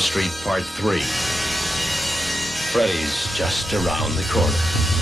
Street Part 3. Freddy's just around the corner.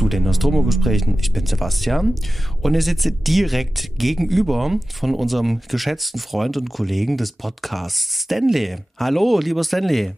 Zu den Nostromo-Gesprächen. Ich bin Sebastian und ich sitze direkt gegenüber von unserem geschätzten Freund und Kollegen des Podcasts Stanley. Hallo, lieber Stanley.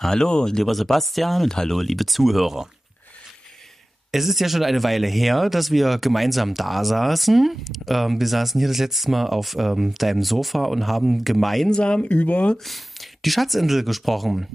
Hallo, lieber Sebastian und hallo, liebe Zuhörer. Es ist ja schon eine Weile her, dass wir gemeinsam da saßen. Ähm, wir saßen hier das letzte Mal auf ähm, deinem Sofa und haben gemeinsam über die Schatzinsel gesprochen.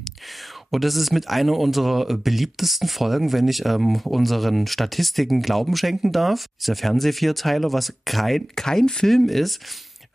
Und das ist mit einer unserer beliebtesten Folgen, wenn ich ähm, unseren Statistiken Glauben schenken darf. Dieser Fernsehvierteiler, was kein, kein Film ist,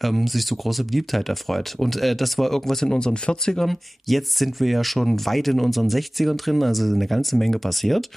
ähm, sich so große Beliebtheit erfreut. Und äh, das war irgendwas in unseren 40ern. Jetzt sind wir ja schon weit in unseren 60ern drin, also eine ganze Menge passiert.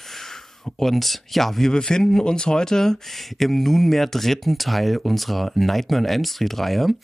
Und ja, wir befinden uns heute im nunmehr dritten Teil unserer Nightmare on Elm Street Reihe.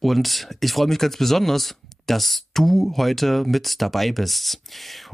Und ich freue mich ganz besonders, dass du heute mit dabei bist.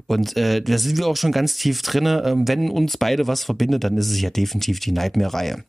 Und äh, da sind wir auch schon ganz tief drinne. Ähm, wenn uns beide was verbindet, dann ist es ja definitiv die Nightmare-Reihe.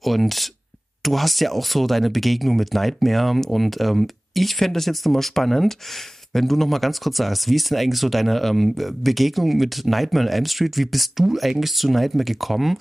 Und du hast ja auch so deine Begegnung mit Nightmare und ähm, ich fände das jetzt nochmal spannend, wenn du nochmal ganz kurz sagst, wie ist denn eigentlich so deine ähm, Begegnung mit Nightmare on Elm Street? Wie bist du eigentlich zu Nightmare gekommen?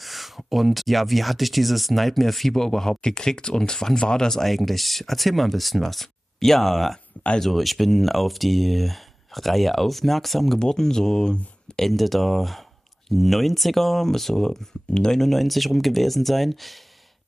Und ja, wie hat dich dieses Nightmare-Fieber überhaupt gekriegt und wann war das eigentlich? Erzähl mal ein bisschen was. Ja, also ich bin auf die Reihe aufmerksam geworden, so Ende der 90er, muss so 99 rum gewesen sein.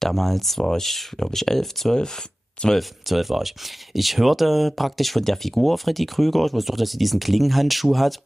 Damals war ich, glaube ich, 11, 12, 12, 12 war ich. Ich hörte praktisch von der Figur Freddy Krüger, ich wusste doch, dass sie diesen Klingenhandschuh hat.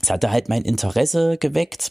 Es hatte halt mein Interesse geweckt.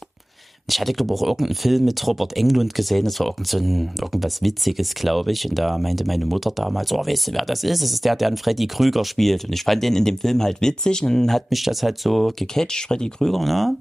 Ich hatte, glaube ich, auch irgendeinen Film mit Robert Englund gesehen. Das war irgend so ein, irgendwas Witziges, glaube ich. Und da meinte meine Mutter damals, oh, weißt du, wer das ist? Das ist der, der einen Freddy Krüger spielt. Und ich fand den in dem Film halt witzig. Und dann hat mich das halt so gecatcht, Freddy Krüger, ne?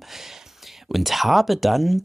Und habe dann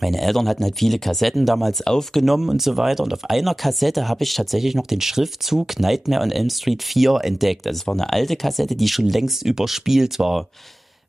meine Eltern hatten halt viele Kassetten damals aufgenommen und so weiter. Und auf einer Kassette habe ich tatsächlich noch den Schriftzug Nightmare on Elm Street 4 entdeckt. Also es war eine alte Kassette, die schon längst überspielt war.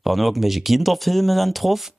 Waren irgendwelche Kinderfilme dann drauf.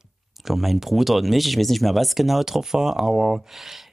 Für meinen Bruder und mich. Ich weiß nicht mehr, was genau drauf war, aber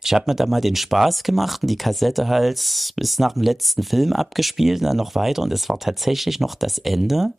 ich habe mir da mal den Spaß gemacht und die Kassette halt bis nach dem letzten Film abgespielt und dann noch weiter. Und es war tatsächlich noch das Ende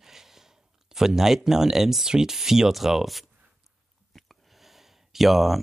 von Nightmare on Elm Street 4 drauf ja,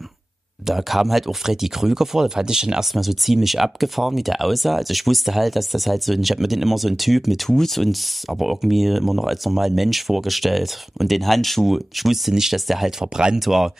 da kam halt auch Freddy Krüger vor. Da fand ich schon erstmal so ziemlich abgefahren, wie der aussah. Also ich wusste halt, dass das halt so, ich habe mir den immer so ein Typ mit Hut und aber irgendwie immer noch als normalen Mensch vorgestellt. Und den Handschuh, ich wusste nicht, dass der halt verbrannt war.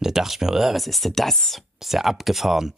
Und da dachte ich mir, oh, was ist denn das? Ist ja abgefahren.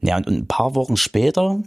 Ja, und, und ein paar Wochen später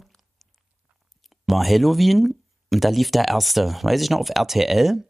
war Halloween und da lief der erste, weiß ich noch, auf RTL.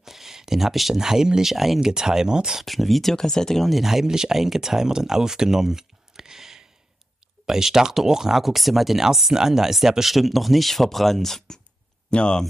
Den habe ich dann heimlich eingetimert. Habe ich eine Videokassette genommen, den heimlich eingetimert und aufgenommen. Weil ich dachte auch, na, guckst dir mal den ersten an, da ist der bestimmt noch nicht verbrannt. Ja,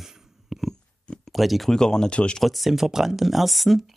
Freddy Krüger war natürlich trotzdem verbrannt im ersten.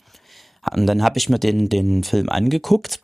Und dann habe ich mir den, den Film angeguckt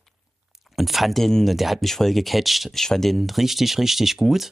und fand den, der hat mich voll gecatcht. Ich fand den richtig, richtig gut.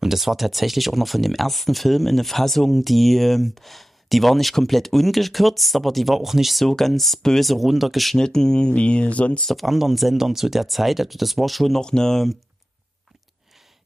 Und das war tatsächlich auch noch von dem ersten Film eine Fassung, die, die war nicht komplett ungekürzt, aber die war auch nicht so ganz böse runtergeschnitten wie sonst auf anderen Sendern zu der Zeit. Also das war schon noch eine,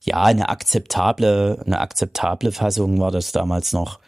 ja, eine akzeptable, eine akzeptable Fassung war das damals noch.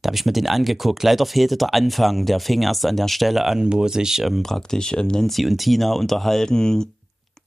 Da habe ich mir den angeguckt. Leider fehlte der Anfang. Der fing erst an der Stelle an, wo sich ähm, praktisch ähm, Nancy und Tina unterhalten,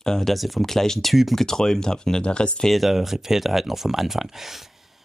äh, dass ich vom gleichen Typen geträumt habe. Und der Rest fehlte, fehlte halt noch vom Anfang.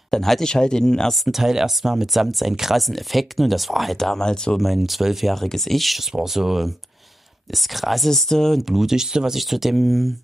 Dann hatte ich halt den ersten Teil erstmal mitsamt seinen krassen Effekten und das war halt damals so mein zwölfjähriges Ich. Das war so das krasseste und blutigste, was ich zu dem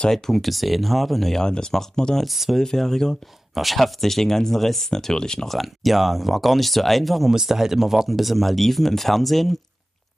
Zeitpunkt gesehen habe. Naja, und was macht man da als Zwölfjähriger? Man schafft sich den ganzen Rest natürlich noch an. Ja, war gar nicht so einfach. Man musste halt immer warten, bis sie mal liefen im Fernsehen.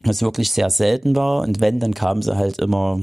Was wirklich sehr selten war. Und wenn, dann kamen sie halt immer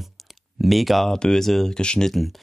mega böse geschnitten.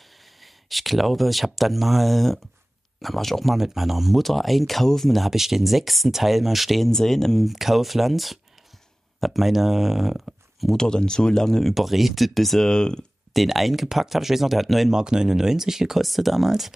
ich glaube, ich habe dann mal, da war ich auch mal mit meiner Mutter einkaufen, da habe ich den sechsten Teil mal stehen sehen im Kaufland. Hab meine Mutter dann so lange überredet, bis sie den eingepackt hat. Ich weiß noch, der hat 9,99 Mark gekostet damals.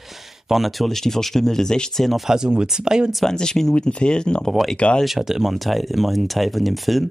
War natürlich die verstümmelte 16er Fassung, wo 22 Minuten fehlten, aber war egal. Ich hatte immer einen Teil, immer einen Teil von dem Film.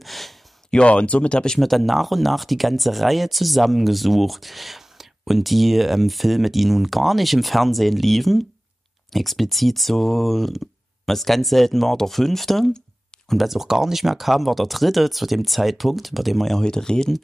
Ja, und somit habe ich mir dann nach und nach die ganze Reihe zusammengesucht. Und die ähm, Filme, die nun gar nicht im Fernsehen liefen, explizit so, was ganz selten war, der fünfte. Und was auch gar nicht mehr kam, war der dritte zu dem Zeitpunkt, über den wir ja heute reden.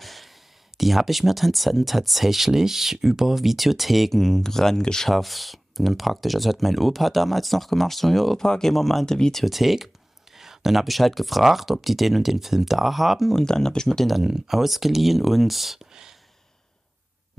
Die habe ich mir dann tatsächlich über Videotheken rangeschafft. Dann praktisch, also hat mein Opa damals noch gemacht, so, ja Opa, gehen wir mal in die Videothek. Und dann habe ich halt gefragt, ob die den und den Film da haben und dann habe ich mir den dann ausgeliehen und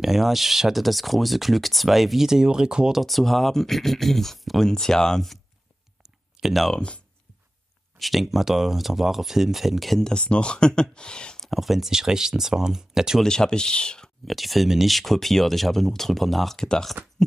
ja, ja, ich hatte das große Glück, zwei Videorekorder zu haben. Und ja, genau. Ich denke mal, der, der wahre Filmfan kennt das noch. Auch wenn es nicht rechtens war. Natürlich habe ich ja, die Filme nicht kopiert, ich habe nur drüber nachgedacht.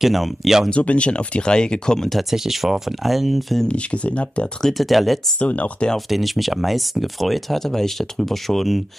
Genau. Ja, und so bin ich dann auf die Reihe gekommen und tatsächlich war von allen Filmen, die ich gesehen habe, der dritte, der letzte und auch der, auf den ich mich am meisten gefreut hatte, weil ich darüber schon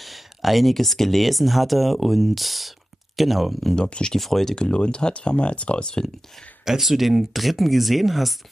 einiges gelesen hatte und genau, und ob sich die Freude gelohnt hat, werden wir jetzt rausfinden. Als du den dritten gesehen hast,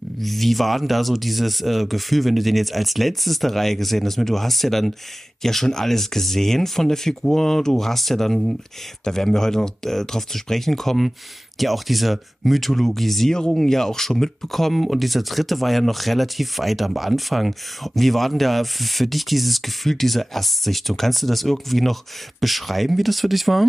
wie war denn da so dieses äh, Gefühl, wenn du den jetzt als letztes der Reihe gesehen hast? Du hast ja dann ja schon alles gesehen von der Figur. Du hast ja dann, da werden wir heute noch äh, drauf zu sprechen kommen, ja auch diese Mythologisierung ja auch schon mitbekommen. Und dieser dritte war ja noch relativ weit am Anfang. Und wie war denn da für dich dieses Gefühl dieser Erstsichtung? Kannst du das irgendwie noch beschreiben, wie das für dich war?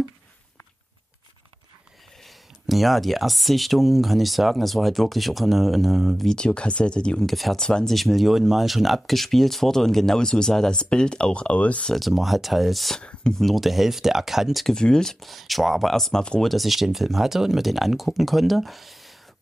Ja, die Erstsichtung kann ich sagen, das war halt wirklich auch eine, eine Videokassette, die ungefähr 20 Millionen Mal schon abgespielt wurde und genauso sah das Bild auch aus. Also man hat halt nur die Hälfte erkannt gefühlt. Ich war aber erstmal froh, dass ich den Film hatte und mir den angucken konnte.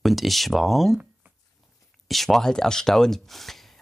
Und ich war, ich war halt erstaunt.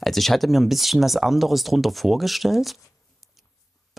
Also ich hatte mir ein bisschen was anderes drunter vorgestellt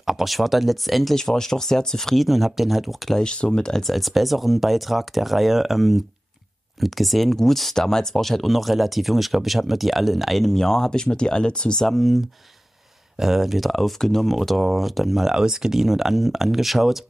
aber ich war dann letztendlich war ich doch sehr zufrieden und habe den halt auch gleich so mit als als besseren Beitrag der Reihe ähm, mit gesehen. Gut, damals war ich halt auch noch relativ jung. Ich glaube, ich habe mir die alle in einem Jahr habe ich mir die alle zusammen äh, wieder aufgenommen oder dann mal ausgeliehen und an, angeschaut.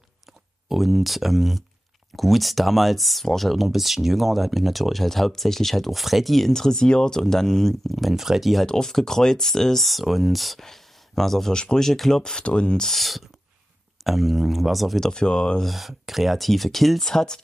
Und ähm, gut, damals war ich halt auch noch ein bisschen jünger, da hat mich natürlich halt hauptsächlich halt auch Freddy interessiert und dann, wenn Freddy halt aufgekreuzt ist und was er für Sprüche klopft und ähm, was er wieder für kreative Kills hat.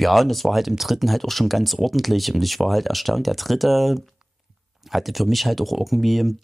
Ja, und das war halt im dritten halt auch schon ganz ordentlich und ich war halt erstaunt. Der dritte hatte für mich halt auch irgendwie,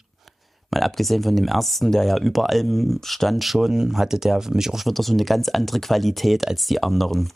mal abgesehen von dem ersten, der ja über allem stand schon, hatte der für mich auch wieder so eine ganz andere Qualität als die anderen.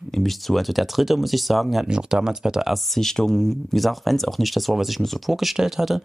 Nehme ich zu. Also der dritte, muss ich sagen, der hat mich auch damals bei der Erstsichtung, wie gesagt, wenn es auch nicht das war, was ich mir so vorgestellt hatte,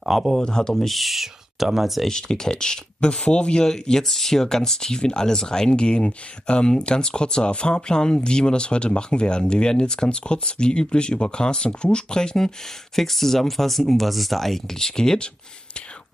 aber hat er mich damals echt gecatcht. Bevor wir jetzt hier ganz tief in alles reingehen, ähm, ganz kurzer Fahrplan, wie wir das heute machen werden. Wir werden jetzt ganz kurz, wie üblich, über Cast und Crew sprechen, fix zusammenfassen, um was es da eigentlich geht.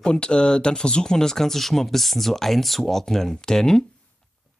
Und äh, dann versuchen wir das Ganze schon mal ein bisschen so einzuordnen. Denn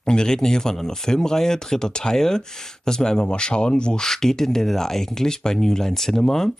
wir reden hier von einer Filmreihe, dritter Teil, dass wir einfach mal schauen, wo steht denn der da eigentlich bei New Line Cinema?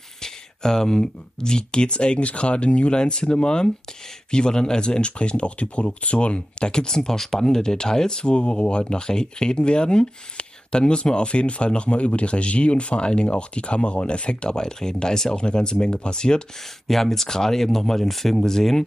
Ähm, wie geht's eigentlich gerade New Line Cinema? Wie war dann also entsprechend auch die Produktion? Da gibt's ein paar spannende Details, worüber wir heute noch reden werden. Dann müssen wir auf jeden Fall nochmal über die Regie und vor allen Dingen auch die Kamera- und Effektarbeit reden. Da ist ja auch eine ganze Menge passiert. Wir haben jetzt gerade eben nochmal den Film gesehen.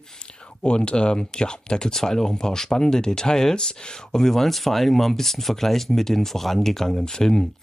Und ähm, ja, da gibt's vor allem auch ein paar spannende Details. Und wir wollen es vor Dingen mal ein bisschen vergleichen mit den vorangegangenen Filmen.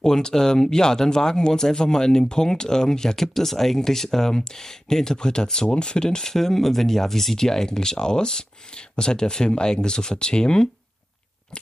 Und ähm, ja, dann wagen wir uns einfach mal in den Punkt, ähm, ja, gibt es eigentlich ähm, eine Interpretation für den Film? Und wenn ja, wie sieht die eigentlich aus? Was hat der Film eigentlich so für Themen?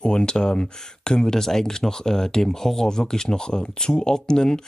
Und ähm, können wir das eigentlich noch äh, dem Horror wirklich noch äh, zuordnen?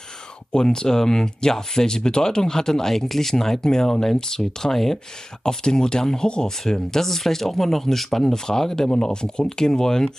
Und ähm, ja, welche Bedeutung hat denn eigentlich Nightmare on Elm Street 3 auf den modernen Horrorfilm? Das ist vielleicht auch mal noch eine spannende Frage, der wir noch auf den Grund gehen wollen.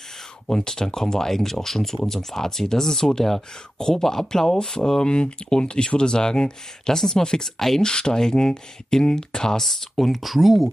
Und dann kommen wir eigentlich auch schon zu unserem Fazit. Das ist so der grobe Ablauf. Ähm, und ich würde sagen, lass uns mal fix einsteigen in Cast und Crew.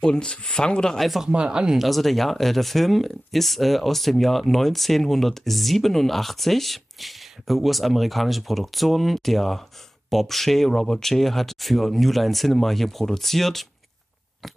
Und fangen wir doch einfach mal an. Also der, Jahr, äh, der Film ist äh, aus dem Jahr 1987, äh, US-amerikanische Produktion. Der Bob Shea, Robert Shea hat für New Line Cinema hier produziert.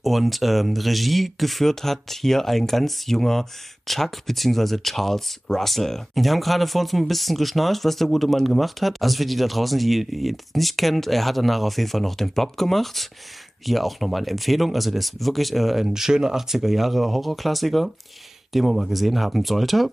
Und ähm, Regie geführt hat hier ein ganz junger Chuck beziehungsweise Charles Russell. Wir haben gerade vor uns ein bisschen geschnarcht, was der gute Mann gemacht hat. Also für die da draußen, die ihn nicht kennt, er hat danach auf jeden Fall noch den Blob gemacht. Hier auch nochmal eine Empfehlung. Also das ist wirklich äh, ein schöner 80er Jahre Horrorklassiker, den man mal gesehen haben sollte.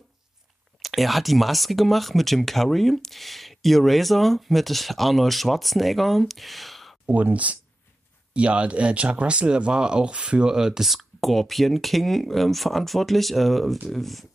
Er hat die Maske gemacht mit Jim Carrey, Eraser mit Arnold Schwarzenegger und ja, äh, Chuck Russell war auch für äh, The Scorpion King äh, verantwortlich. Äh,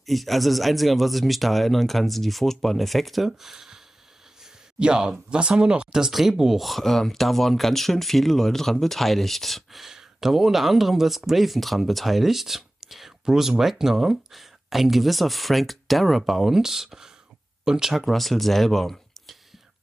ich, also das Einzige, an was ich mich da erinnern kann, sind die furchtbaren Effekte. Ja, was haben wir noch? Das Drehbuch. Äh, da waren ganz schön viele Leute dran beteiligt. Da war unter anderem Wes Craven dran beteiligt, Bruce Wagner, ein gewisser Frank Darabont und Chuck Russell selber.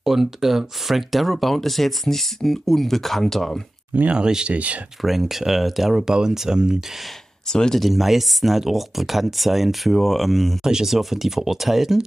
Und äh, Frank Darabont ist ja jetzt nicht ein Unbekannter. Ja, richtig. Frank äh, Darabont ähm, sollte den meisten halt auch bekannt sein für ähm, Regisseur von Die Verurteilten.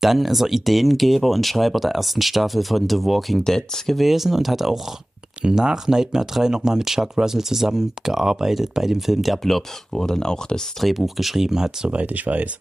Dann ist er Ideengeber und Schreiber der ersten Staffel von The Walking Dead gewesen und hat auch nach Nightmare 3 nochmal mit Chuck Russell zusammengearbeitet bei dem Film Der Blob, wo er dann auch das Drehbuch geschrieben hat, soweit ich weiß.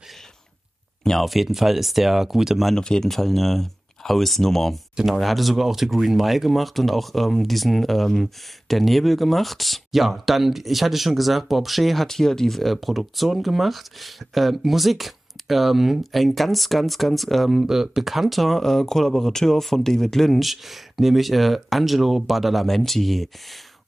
Ja, auf jeden Fall ist der gute Mann auf jeden Fall eine Hausnummer. Genau, er hatte sogar auch die Green Mile gemacht und auch ähm, diesen ähm, Der Nebel gemacht. Ja, dann, ich hatte schon gesagt, Bob Shea hat hier die äh, Produktion gemacht. Äh, Musik. Ähm, ein ganz, ganz, ganz ähm, äh, bekannter äh, Kollaborateur von David Lynch, nämlich äh, Angelo Badalamenti.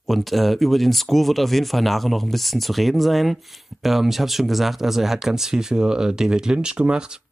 Und äh, über den Score wird auf jeden Fall nachher noch ein bisschen zu reden sein. Ähm, ich habe es schon gesagt, also er hat ganz viel für äh, David Lynch gemacht.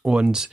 Und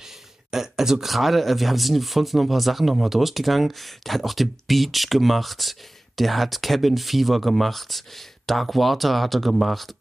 äh, also gerade, äh, wir haben sind von uns noch ein paar Sachen nochmal durchgegangen. Der hat auch The Beach gemacht, der hat Cabin Fever gemacht, Dark Water hat er gemacht.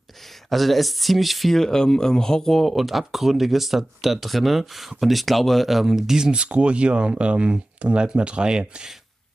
Also da ist ziemlich viel ähm, ähm Horror und Abgründiges da, da drinne. Und ich glaube, ähm, diesen Score hier, ähm, Nightmare 3,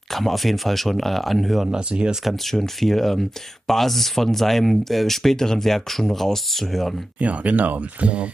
kann man auf jeden Fall schon äh, anhören. Also hier ist ganz schön viel ähm, Basis von seinem äh, späteren Werk schon rauszuhören. Ja, genau. genau.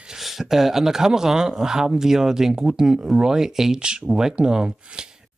Äh, an der Kamera haben wir den guten Roy H. Wagner.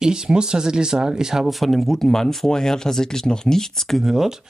Ich muss tatsächlich sagen, ich habe von dem guten Mann vorher tatsächlich noch nichts gehört.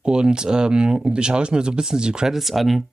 Und ähm, schaue ich mir so ein bisschen die Credits an.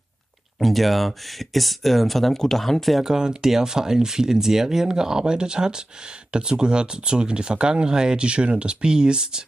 Der ist äh, ein verdammt guter Handwerker, der vor allem viel in Serien gearbeitet hat. Dazu gehört Zurück in die Vergangenheit, Die Schöne und das Biest,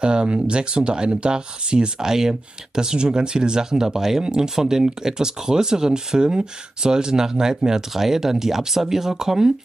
ähm, Sechs unter einem Dach, CSI. Das sind schon ganz viele Sachen dabei. Und von den etwas größeren Filmen sollte nach Nightmare 3 dann die Absavierer kommen.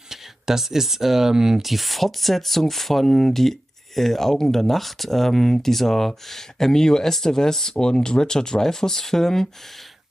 Das ist ähm, die Fortsetzung von Die äh, Augen der Nacht, ähm, dieser Emilio Estevez und Richard Dreyfuss Film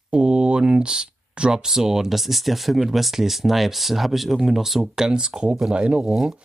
und Drop Zone. Das ist der Film mit Wesley Snipes. Habe ich irgendwie noch so ganz grob in Erinnerung.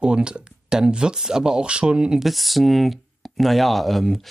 Und dann wird's aber auch schon ein bisschen, naja, ähm,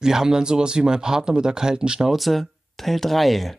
wir haben dann sowas wie mein Partner mit der kalten Schnauze, Teil 3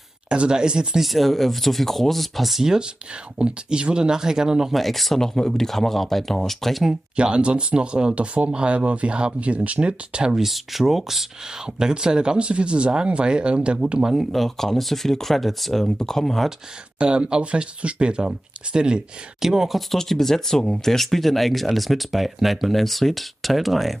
also da ist jetzt nicht äh, äh, so viel Großes passiert und ich würde nachher gerne nochmal extra nochmal über die Kameraarbeit noch sprechen. Ja, ansonsten noch äh, der Form halber, wir haben hier den Schnitt, Terry Strokes und da gibt's leider gar nicht so viel zu sagen, weil ähm, der gute Mann noch gar nicht so viele Credits ähm, bekommen hat, ähm, aber vielleicht dazu später. Stanley, gehen wir mal kurz durch die Besetzung. Wer spielt denn eigentlich alles mit bei Nightmare on Elm Street Teil 3?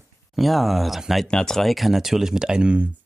Ja, Nightmare 3 kann natürlich mit einem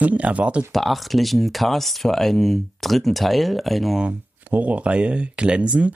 unerwartet beachtlichen Cast für einen dritten Teil einer Horrorreihe glänzen.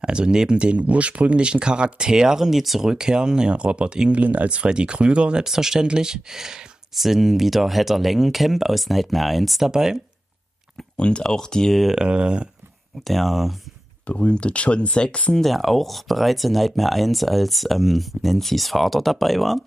Also neben den ursprünglichen Charakteren, die zurückkehren, ja, Robert Englund als Freddy Krüger selbstverständlich, sind wieder Heather Langenkamp aus Nightmare 1 dabei und auch die äh, der berühmte John Saxon, der auch bereits in Nightmare 1 als ähm, Nancy's Vater dabei war.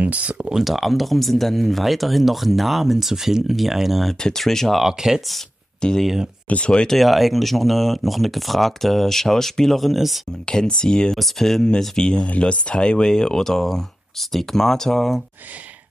Und unter anderem sind dann weiterhin noch Namen zu finden, wie eine Patricia Arquette, die bis heute ja eigentlich noch eine, noch eine gefragte Schauspielerin ist. Man kennt sie aus Filmen wie Lost Highway oder Stigmata.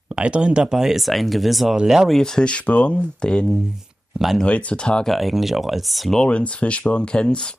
Weiterhin dabei ist ein gewisser Larry Fishburne, den man heutzutage eigentlich auch als Lawrence Fishburne kennt,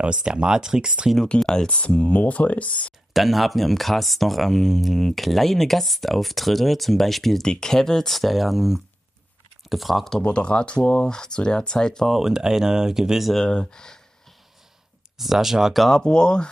aus der Matrix-Trilogie als Morpheus. Dann haben wir im Cast noch ähm, kleine Gastauftritte, zum Beispiel Dick Cavett, der ja ein gefragter Moderator zu der Zeit war und eine gewisse Sascha Gabor,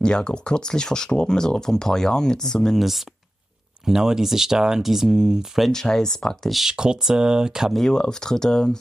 ja auch kürzlich verstorben ist oder vor ein paar Jahren jetzt zumindest. Genau, die sich da in diesem Franchise praktisch kurze Cameo-Auftritte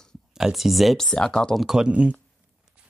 als sie selbst ergattern konnten.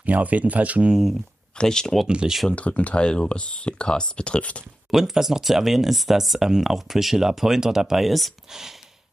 Ja, auf jeden Fall schon recht ordentlich für einen dritten Teil, was den Cast betrifft. Und was noch zu erwähnen ist, dass ähm, auch Priscilla Pointer dabei ist,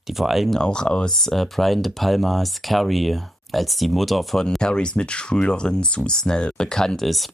die vor allem auch aus äh, Brian De Palmas Carrie als die Mutter von Carries Mitschülerin Sue Snell bekannt ist.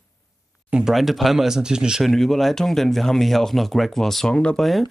Und Brian De Palma ist natürlich eine schöne Überleitung, denn wir haben hier auch noch Greg Song dabei,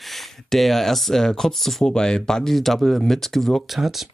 der erst äh, kurz zuvor bei Buddy Double mitgewirkt hat.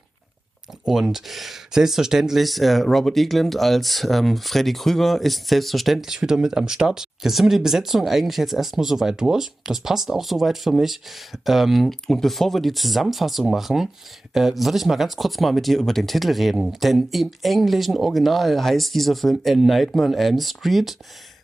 Und selbstverständlich, äh, Robert Egland als ähm, Freddy Krüger ist selbstverständlich wieder mit am Start. Jetzt sind wir die Besetzung eigentlich jetzt erstmal soweit durch. Das passt auch soweit für mich. Ähm, und bevor wir die Zusammenfassung machen, äh, würde ich mal ganz kurz mal mit dir über den Titel reden. Denn im englischen Original heißt dieser Film A Nightmare on Elm Street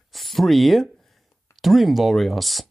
Free Dream Warriors.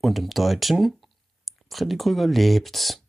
Und im Deutschen Freddy Krüger lebt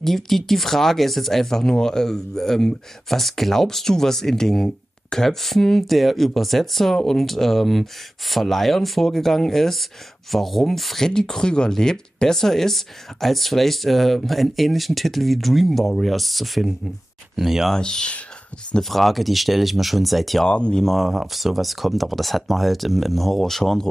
die, die, die Frage ist jetzt einfach nur, äh, ähm, was glaubst du, was in den Köpfen der Übersetzer und ähm, Verleihern vorgegangen ist, warum Freddy Krüger lebt, besser ist, als vielleicht äh, einen ähnlichen Titel wie Dream Warriors zu finden? Naja, ich, das ist eine Frage, die stelle ich mir schon seit Jahren, wie man auf sowas kommt, aber das hat man halt im, im Horror-Genre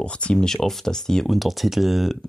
auch ziemlich oft, dass die Untertitel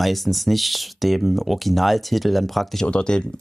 meistens nicht dem Originaltitel dann praktisch oder dem,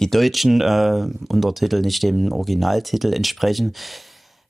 die deutschen äh, Untertitel nicht dem Originaltitel entsprechen.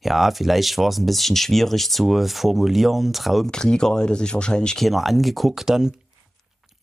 Ja, vielleicht war es ein bisschen schwierig zu formulieren. Traumkrieger hätte sich wahrscheinlich keiner angeguckt dann.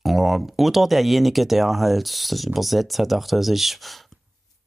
Oder derjenige, der halt das übersetzt hat, dachte sich,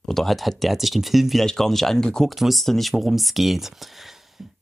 oder hat, hat, der hat sich den Film vielleicht gar nicht angeguckt, wusste nicht, worum es geht.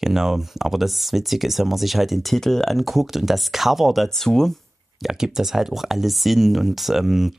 Genau. Aber das Witzige ist, wenn man sich halt den Titel anguckt und das Cover dazu, ja, gibt das halt auch alles Sinn und ähm,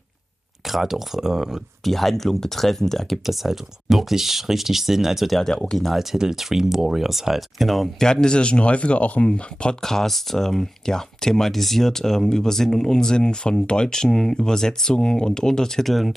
gerade auch äh, die Handlung betreffend ergibt das halt auch wirklich richtig Sinn. Also der, der Originaltitel Dream Warriors halt. Genau. Wir hatten das ja schon häufiger auch im Podcast ähm, ja, thematisiert ähm, über Sinn und Unsinn von deutschen Übersetzungen und Untertiteln.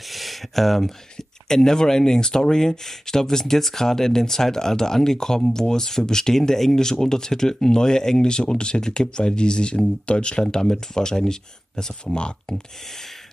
Ähm, A Neverending Story. Ich glaube, wir sind jetzt gerade in dem Zeitalter angekommen, wo es für bestehende englische Untertitel neue englische Untertitel gibt, weil die sich in Deutschland damit wahrscheinlich besser vermarkten.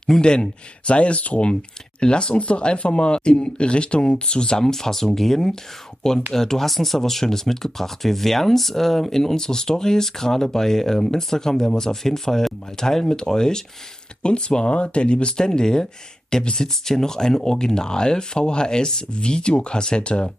Nun denn, sei es drum, lass uns doch einfach mal in Richtung Zusammenfassung gehen. Und äh, du hast uns da was Schönes mitgebracht. Wir werden es äh, in unsere Stories, gerade bei ähm, Instagram, werden wir es auf jeden Fall mal teilen mit euch. Und zwar der liebe Stanley, der besitzt ja noch eine Original VHS Videokassette.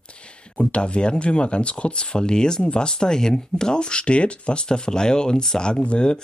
Und da werden wir mal ganz kurz verlesen, was da hinten drauf steht, was der Verleiher uns sagen will,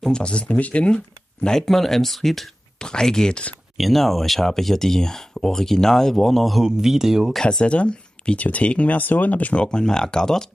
um was es nämlich in Nightmare M Street 3 geht. Genau, ich habe hier die Original Warner Home Video Kassette, Videothekenversion, habe ich mir irgendwann mal ergattert,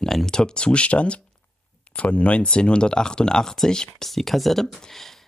in einem Top-Zustand von 1988 ist die Kassette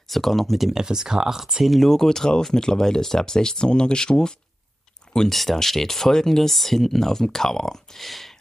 sogar noch mit dem FSK 18 Logo drauf. Mittlerweile ist er ab 16 runtergestuft. Und da steht folgendes hinten auf dem Cover.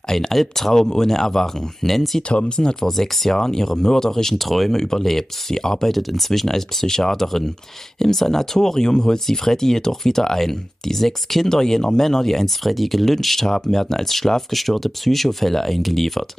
Ein Albtraum ohne Erwachen. Nancy Thompson hat vor sechs Jahren ihre mörderischen Träume überlebt. Sie arbeitet inzwischen als Psychiaterin. Im Sanatorium holt sie Freddy jedoch wieder ein. Die sechs Kinder jener Männer, die einst Freddy gelünscht haben, werden als schlafgestörte Psychofälle eingeliefert.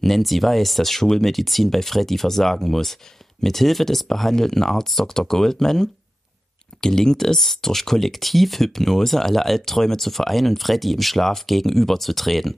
Nancy weiß, dass Schulmedizin bei Freddy versagen muss. Mithilfe des behandelten Arzt Dr. Goldman gelingt es, durch Kollektivhypnose alle Albträume zu vereinen und Freddy im Schlaf gegenüberzutreten.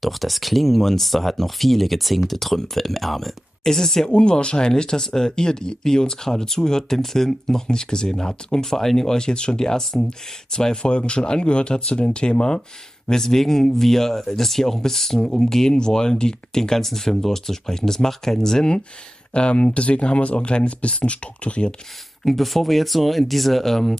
Doch das Klingenmonster hat noch viele gezinkte Trümpfe im Ärmel. Es ist sehr unwahrscheinlich, dass äh, ihr, die, die uns gerade zuhört, den Film noch nicht gesehen habt und vor allen Dingen euch jetzt schon die ersten zwei Folgen schon angehört habt zu dem Thema, weswegen wir das hier auch ein bisschen umgehen wollen, die, den ganzen Film durchzusprechen. Das macht keinen Sinn, ähm, deswegen haben wir es auch ein kleines bisschen strukturiert. Und bevor wir jetzt so in diese ähm,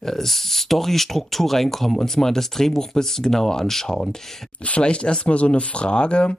äh, Story-Struktur reinkommen, uns mal das Drehbuch ein bisschen genauer anschauen. Vielleicht erstmal so eine Frage.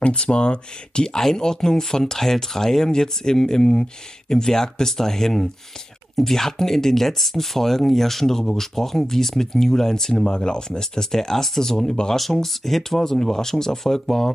Und zwar die Einordnung von Teil 3 jetzt im, im, im Werk bis dahin. Wir hatten in den letzten Folgen ja schon darüber gesprochen, wie es mit New Line Cinema gelaufen ist. Dass der erste so ein Überraschungshit war, so ein Überraschungserfolg war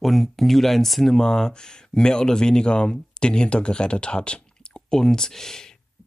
und New Line Cinema mehr oder weniger den Hinter gerettet hat. Und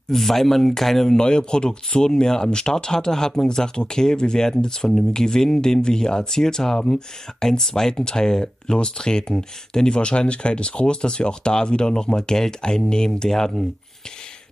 weil man keine neue Produktion mehr am Start hatte, hat man gesagt, okay, wir werden jetzt von dem Gewinn, den wir hier erzielt haben, einen zweiten Teil lostreten. Denn die Wahrscheinlichkeit ist groß, dass wir auch da wieder nochmal Geld einnehmen werden.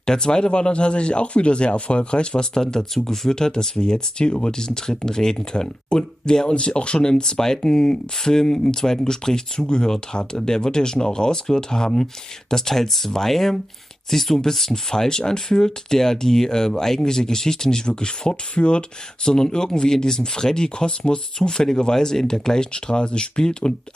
Der zweite war dann tatsächlich auch wieder sehr erfolgreich, was dann dazu geführt hat, dass wir jetzt hier über diesen dritten reden können. Und wer uns auch schon im zweiten Film, im zweiten Gespräch zugehört hat, der wird ja schon auch rausgehört haben, dass Teil zwei sich so ein bisschen falsch anfühlt, der die äh, eigentliche Geschichte nicht wirklich fortführt, sondern irgendwie in diesem Freddy-Kosmos zufälligerweise in der gleichen Straße spielt und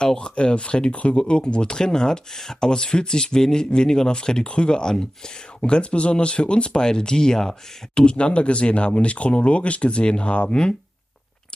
auch äh, Freddy Krüger irgendwo drin hat, aber es fühlt sich wenig, weniger nach Freddy Krüger an. Und ganz besonders für uns beide, die ja durcheinander gesehen haben und nicht chronologisch gesehen haben,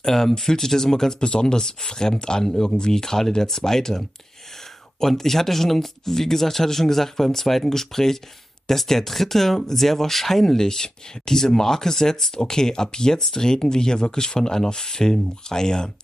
ähm, fühlt sich das immer ganz besonders fremd an, irgendwie, gerade der zweite. Und ich hatte schon, wie gesagt, hatte schon gesagt beim zweiten Gespräch, dass der dritte sehr wahrscheinlich diese Marke setzt, okay, ab jetzt reden wir hier wirklich von einer Filmreihe.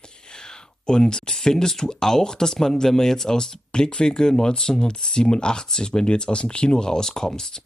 Und findest du auch, dass man, wenn man jetzt aus Blickwinkel 1987, wenn du jetzt aus dem Kino rauskommst,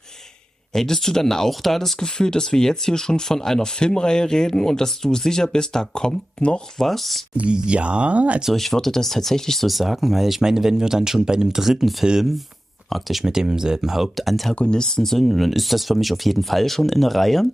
hättest du dann auch da das Gefühl, dass wir jetzt hier schon von einer Filmreihe reden und dass du sicher bist, da kommt noch was? Ja, also ich würde das tatsächlich so sagen, weil ich meine, wenn wir dann schon bei einem dritten Film praktisch mit demselben Hauptantagonisten sind, dann ist das für mich auf jeden Fall schon in der Reihe.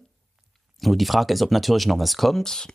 Nur die Frage ist, ob natürlich noch was kommt.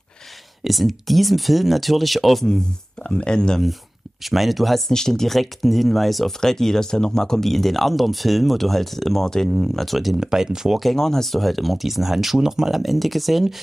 Ist in diesem Film natürlich offen am Ende. Ich meine, du hast nicht den direkten Hinweis auf Freddy, dass der nochmal kommt wie in den anderen Filmen, wo du halt immer den, also in den beiden Vorgängern hast du halt immer diesen Handschuh nochmal am Ende gesehen.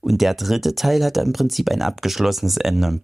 Und der dritte Teil hat im Prinzip ein abgeschlossenes Ende.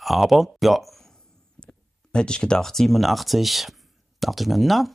Aber, ja, hätte ich gedacht, 87, dachte ich mir, na,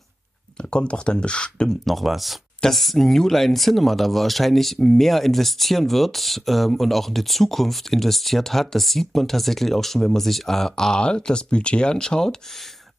da kommt doch dann bestimmt noch was dass New Line Cinema da wahrscheinlich mehr investieren wird ähm, und auch in die Zukunft investiert hat, das sieht man tatsächlich auch schon, wenn man sich äh, A, das Budget anschaut.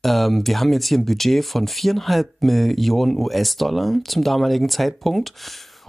Ähm, wir haben jetzt hier ein Budget von viereinhalb Millionen US-Dollar zum damaligen Zeitpunkt.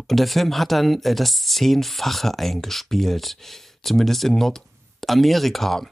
Und der Film hat dann äh, das Zehnfache eingespielt. Zumindest in Nordamerika.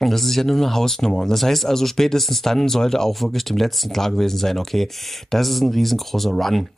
Und das ist ja nur eine Hausnummer. Das heißt also, spätestens dann sollte auch wirklich dem Letzten klar gewesen sein, okay, das ist ein riesengroßer Run.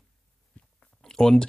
Und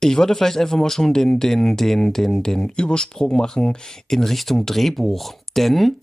ich wollte vielleicht einfach mal schon den, den, den, den, den Übersprung machen in Richtung Drehbuch. Denn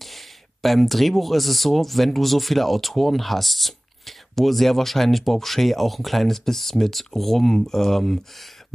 beim Drehbuch ist es so, wenn du so viele Autoren hast, wo sehr wahrscheinlich Bob Shea auch ein kleines bisschen mit rum ähm,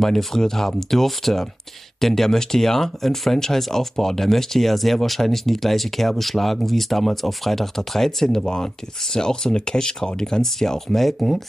manövriert haben dürfte. Denn der möchte ja ein Franchise aufbauen. Der möchte ja sehr wahrscheinlich in die gleiche Kerbe schlagen, wie es damals auf Freitag der 13. war. Das ist ja auch so eine Cash-Cow, die kannst du ja auch melken.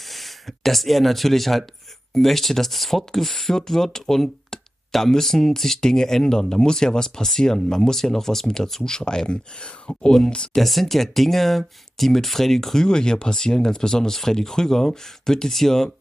Dass er natürlich halt möchte, dass das fortgeführt wird und da müssen sich Dinge ändern. Da muss ja was passieren. Man muss ja noch was mit dazu schreiben. Und das sind ja Dinge, die mit Freddy Krüger hier passieren, ganz besonders Freddy Krüger, wird jetzt hier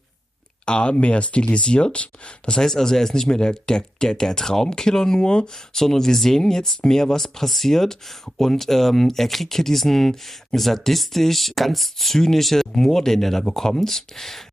A, mehr stilisiert. Das heißt also, er ist nicht mehr der, der, der, der Traumkiller nur, sondern wir sehen jetzt mehr, was passiert. Und ähm, er kriegt hier diesen sadistisch, ganz zynische Humor, den er da bekommt,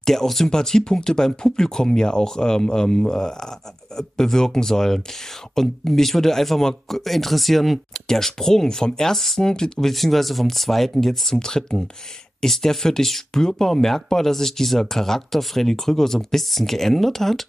der auch Sympathiepunkte beim Publikum ja auch ähm, ähm, äh, bewirken soll. Und mich würde einfach mal interessieren, der Sprung vom ersten beziehungsweise vom zweiten jetzt zum dritten. Ist der für dich spürbar, merkbar, dass sich dieser Charakter Freddy Krüger so ein bisschen geändert hat?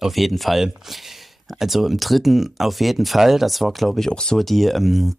Auf jeden Fall. Also im dritten auf jeden Fall. Das war, glaube ich, auch so die ähm,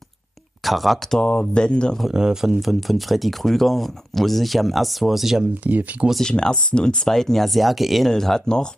Charakterwende äh, von, von, von Freddy Krüger, wo sie sich ja im ersten, wo sich die Figur sich im ersten und zweiten ja sehr geähnelt hat noch.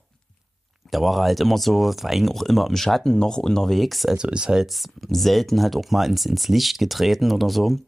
Da war er halt immer so, vor allem auch immer im Schatten noch unterwegs, also ist halt selten halt auch mal ins, ins Licht getreten oder so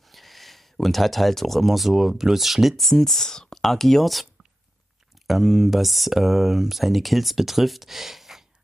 und hat halt auch immer so bloß schlitzend agiert, ähm, was äh, seine Kills betrifft.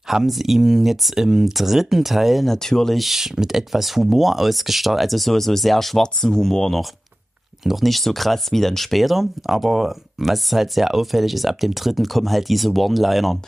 Haben sie ihm jetzt im dritten Teil natürlich mit etwas Humor ausgestattet, also so, so sehr schwarzem Humor noch. Noch nicht so krass wie dann später, aber was halt sehr auffällig ist, ab dem dritten kommen halt diese One-Liner,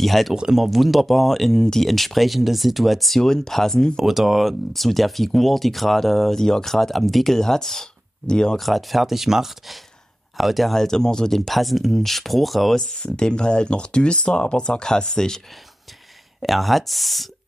die halt auch immer wunderbar in die entsprechende Situation passen oder zu der Figur, die gerade, die er gerade am Wickel hat die er gerade fertig macht. haut er halt immer so den passenden Spruch raus, in dem Fall halt noch düster, aber sarkastisch. Er hat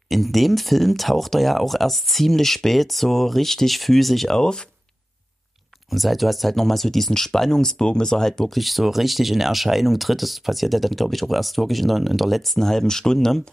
in dem Film taucht er ja auch erst ziemlich spät so richtig physisch auf. Und seit du hast halt nochmal so diesen Spannungsbogen, bis er halt wirklich so richtig in Erscheinung tritt. Das passiert ja dann, glaube ich, auch erst wirklich in der, in der letzten halben Stunde.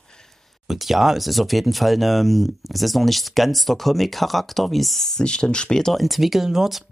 Und ja, es ist auf jeden Fall eine, es ist noch nicht ganz der Comic-Charakter, wie es sich dann später entwickeln wird.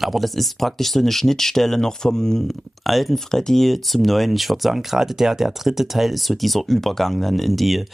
Aber das ist praktisch so eine Schnittstelle noch vom alten Freddy zum neuen. Ich würde sagen, gerade der, der dritte Teil ist so dieser Übergang dann in die,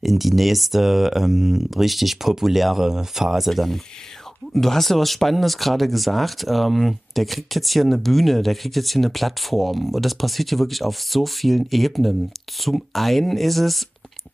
in die nächste ähm, richtig populäre Phase dann. Du hast ja was Spannendes gerade gesagt. Ähm, der kriegt jetzt hier eine Bühne, der kriegt jetzt hier eine Plattform. Und das passiert hier wirklich auf so vielen Ebenen. Zum einen ist es,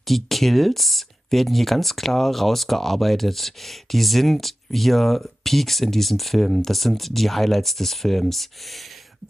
die Kills werden hier ganz klar rausgearbeitet. Die sind hier Peaks in diesem Film. Das sind die Highlights des Films.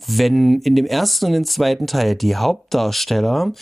Wenn in dem ersten und dem zweiten Teil die Hauptdarsteller,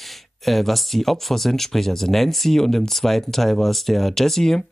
äh, was die Opfer sind, sprich also Nancy und im zweiten Teil war es der Jesse,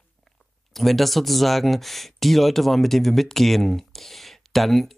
wenn das sozusagen die Leute waren, mit denen wir mitgehen, dann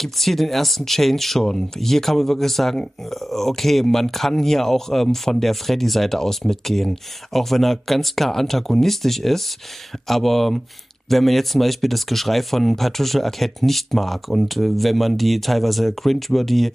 gibt's hier den ersten Change schon. Hier kann man wirklich sagen, okay, man kann hier auch ähm, von der Freddy-Seite aus mitgehen. Auch wenn er ganz klar antagonistisch ist, aber wenn man jetzt zum Beispiel das Geschrei von Patricia Arquette nicht mag und äh, wenn man die teilweise cringeworthy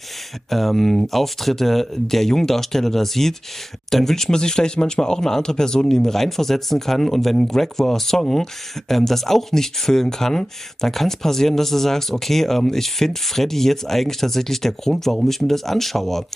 ähm, Auftritte der Jungdarsteller da sieht, dann wünscht man sich vielleicht manchmal auch eine andere Person, die mir reinversetzen kann. Und wenn Greg War Song ähm, das auch nicht füllen kann, dann kann es passieren, dass du sagst, okay, ähm, ich finde Freddy jetzt eigentlich tatsächlich der Grund, warum ich mir das anschaue.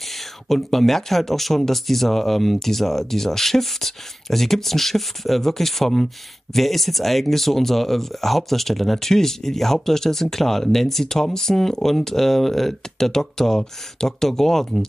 Und man merkt halt auch schon, dass dieser, ähm, dieser, dieser Shift, also hier gibt es einen Shift äh, wirklich vom, wer ist jetzt eigentlich so unser äh, Hauptdarsteller. Natürlich, die Hauptdarsteller sind klar, Nancy Thompson und äh, der Doktor, Dr. Gordon.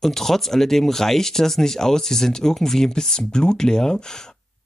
Und trotz alledem reicht das nicht aus. Die sind irgendwie ein bisschen blutleer,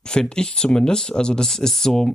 finde ich zumindest. Also das ist so,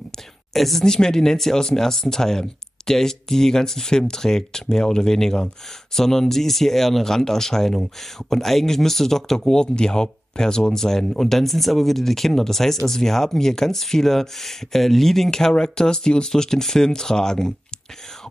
es ist nicht mehr die Nancy aus dem ersten Teil der die, die ganzen Film trägt, mehr oder weniger, sondern sie ist hier eher eine Randerscheinung. Und eigentlich müsste Dr. Gordon die Haupt Person sein. Und dann sind es aber wieder die Kinder. Das heißt also, wir haben hier ganz viele äh, Leading Characters, die uns durch den Film tragen.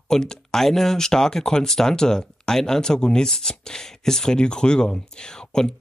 Und eine starke Konstante, ein Antagonist, ist Freddy Krüger. Und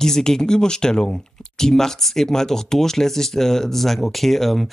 diese Gegenüberstellung, die macht es eben halt auch durchlässig, äh, zu sagen, okay, ähm,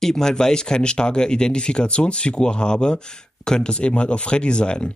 eben halt, weil ich keine starke Identifikationsfigur habe, könnte es eben halt auch Freddy sein.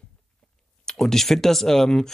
Und ich finde das ähm,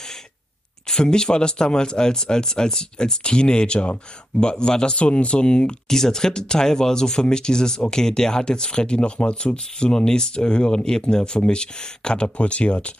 für mich war das damals als als als als Teenager war, war das so ein so ein dieser dritte Teil war so für mich dieses okay der hat jetzt Freddy noch mal zu zu einer nächst äh, höheren Ebene für mich katapultiert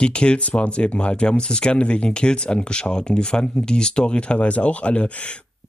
die Kills waren es eben halt wir haben uns das gerne wegen Kills angeschaut und wir fanden die Story teilweise auch alle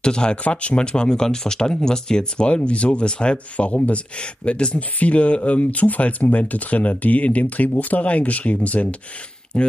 total Quatsch. Manchmal haben wir gar nicht verstanden, was die jetzt wollen, wieso, weshalb, warum. Das sind viele ähm, Zufallsmomente drinne, die in dem Drehbuch da reingeschrieben sind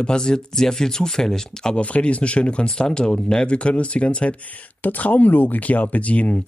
passiert sehr viel zufällig. Aber Freddy ist eine schöne Konstante und naja, wir können uns die ganze Zeit der Traumlogik ja bedienen.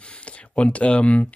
Und ähm,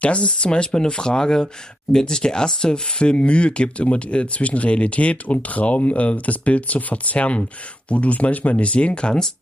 das ist zum Beispiel eine Frage, wenn sich der erste Film Mühe gibt, immer äh, zwischen Realität und Traum äh, das Bild zu verzerren, wo du es manchmal nicht sehen kannst.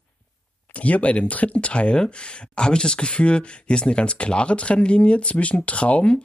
Hier bei dem dritten Teil habe ich das Gefühl, hier ist eine ganz klare Trennlinie zwischen Traum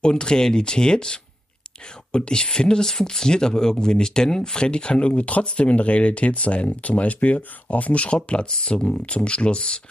und Realität. Und ich finde, das funktioniert aber irgendwie nicht, denn Freddy kann irgendwie trotzdem in der Realität sein. Zum Beispiel auf dem Schrottplatz zum, zum Schluss.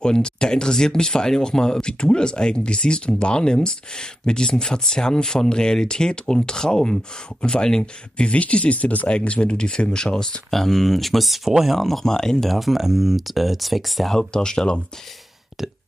Und da interessiert mich vor allen Dingen auch mal, wie du das eigentlich siehst und wahrnimmst mit diesem Verzerren von Realität und Traum. Und vor allen Dingen, wie wichtig ist dir das eigentlich, wenn du die Filme schaust? Ähm, ich muss vorher noch mal einwerfen, ähm, äh, zwecks der Hauptdarsteller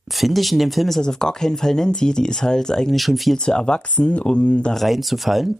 finde ich, in dem Film ist das auf gar keinen Fall Nancy. Die ist halt eigentlich schon viel zu erwachsen, um da reinzufallen.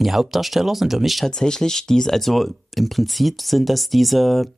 Die Hauptdarsteller sind für mich tatsächlich dies, also im Prinzip sind das diese,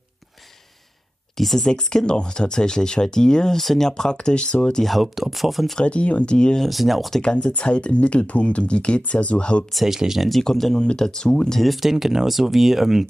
diese sechs Kinder tatsächlich, weil die sind ja praktisch so die Hauptopfer von Freddy und die sind ja auch die ganze Zeit im Mittelpunkt, um die geht's ja so hauptsächlich. Nancy kommt ja nun mit dazu und hilft denen, genauso wie ähm,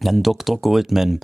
dann Dr. Goldman.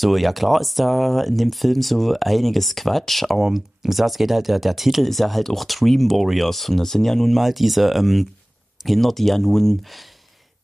So, ja klar ist da in dem Film so einiges Quatsch, aber wie gesagt, es geht halt, der, der Titel ist ja halt auch Dream Warriors und das sind ja nun mal diese ähm, Kinder, die ja nun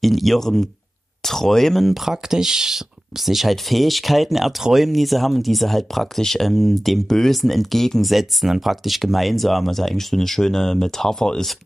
in ihren Träumen praktisch sich halt Fähigkeiten erträumen, die sie haben, die sie halt praktisch ähm, dem Bösen entgegensetzen, dann praktisch gemeinsam, was ja eigentlich so eine schöne Metapher ist.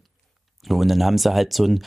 Und dann haben sie halt so ein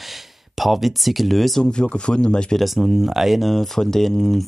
paar witzige Lösungen für gefunden. Zum Beispiel, dass nun eine von den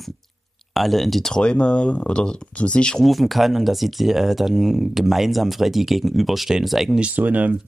alle in die Träume oder zu sich rufen kann und dass sie äh, dann gemeinsam Freddy gegenüberstehen. Das ist eigentlich so eine,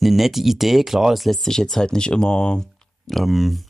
eine nette Idee. Klar, das lässt sich jetzt halt nicht immer ähm,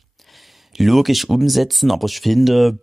logisch umsetzen, aber ich finde,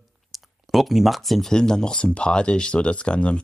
irgendwie macht es den Film dann noch sympathisch, so das Ganze.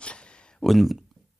Und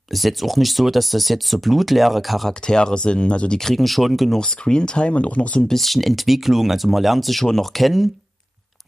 ist jetzt auch nicht so, dass das jetzt so blutleere Charaktere sind. Also die kriegen schon genug Screentime und auch noch so ein bisschen Entwicklung. Also man lernt sie schon noch kennen.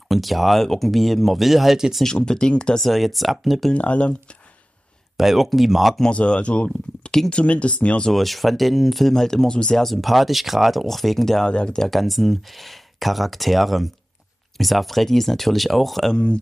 Und ja, irgendwie, man will halt jetzt nicht unbedingt, dass sie jetzt abnippeln alle. Weil irgendwie mag man sie. Also ging zumindest mir so. Ich fand den Film halt immer so sehr sympathisch, gerade auch wegen der, der, der ganzen Charaktere. Ich sag, Freddy ist natürlich auch ähm,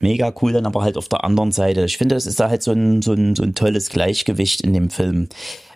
mega cool, dann aber halt auf der anderen Seite. Ich finde, das ist da halt so ein, so ein, so ein tolles Gleichgewicht in dem Film.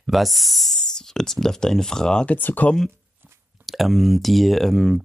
Was, jetzt auf deine Frage zu kommen, ähm, die ähm,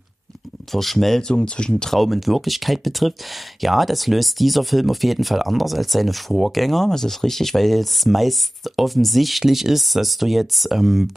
Verschmelzung zwischen Traum und Wirklichkeit betrifft. Ja, das löst dieser Film auf jeden Fall anders als seine Vorgänger. Das ist richtig, weil es meist offensichtlich ist, dass du jetzt ähm,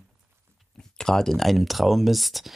gerade in einem Traum bist,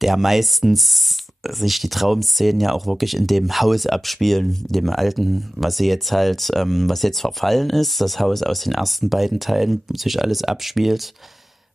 der meistens sich die Traumszenen ja auch wirklich in dem Haus abspielen, dem alten, was sie jetzt halt, ähm, was jetzt verfallen ist, das Haus aus den ersten beiden Teilen sich alles abspielt,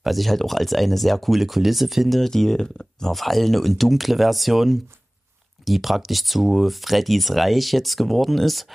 was ich halt auch als eine sehr coole Kulisse finde, die verfallene und dunkle Version, die praktisch zu Freddys Reich jetzt geworden ist.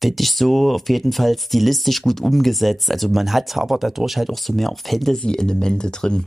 Finde ich so auf jeden Fall stilistisch gut umgesetzt. Also man hat aber dadurch halt auch so mehr Fantasy-Elemente drin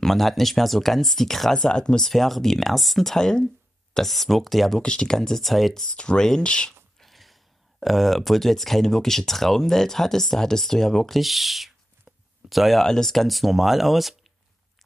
man hat nicht mehr so ganz die krasse Atmosphäre wie im ersten Teil. Das wirkte ja wirklich die ganze Zeit strange. Äh, obwohl du jetzt keine wirkliche Traumwelt hattest, da hattest du ja wirklich, sah ja alles ganz normal aus.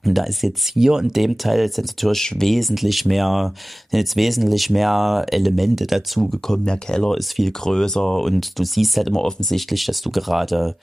Und da ist jetzt hier in dem Teil sind natürlich wesentlich mehr, sind jetzt wesentlich mehr Elemente dazugekommen. Der Keller ist viel größer und du siehst halt immer offensichtlich, dass du gerade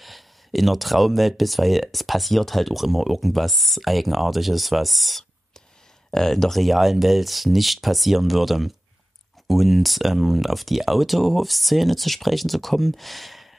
in einer Traumwelt bist, weil es passiert halt auch immer irgendwas Eigenartiges, was äh, in der realen Welt nicht passieren würde. Und ähm, auf die Autohofszene zu sprechen zu kommen,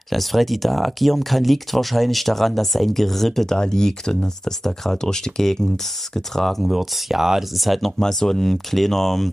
dass Freddy da agieren kann, liegt wahrscheinlich daran, dass sein Gerippe da liegt und dass das da gerade durch die Gegend getragen wird. Ja, das ist halt nochmal so ein kleiner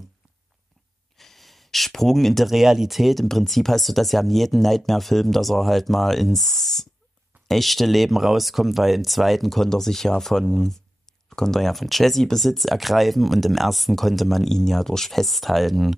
Sprung in der Realität. Im Prinzip hast du das ja in jedem Nightmare-Film, dass er halt mal ins echte Leben rauskommt, weil im zweiten konnte er sich ja von konnte er ja von Jesse Besitz ergreifen und im ersten konnte man ihn ja durch Festhalten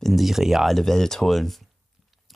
in die reale Welt holen.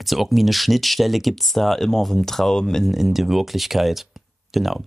Also irgendwie eine Schnittstelle gibt's da immer vom Traum in, in die Wirklichkeit. Genau.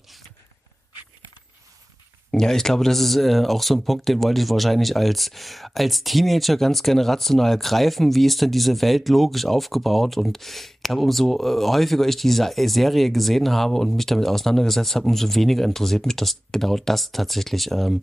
Ja, ich glaube, das ist äh, auch so ein Punkt, den wollte ich wahrscheinlich als, als Teenager ganz gerne rational greifen. Wie ist denn diese Welt logisch aufgebaut? Und ich glaube, umso äh, häufiger ich diese Serie gesehen habe und mich damit auseinandergesetzt habe, umso weniger interessiert mich das genau das tatsächlich. Ähm,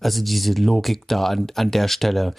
also diese Logik da an, an der Stelle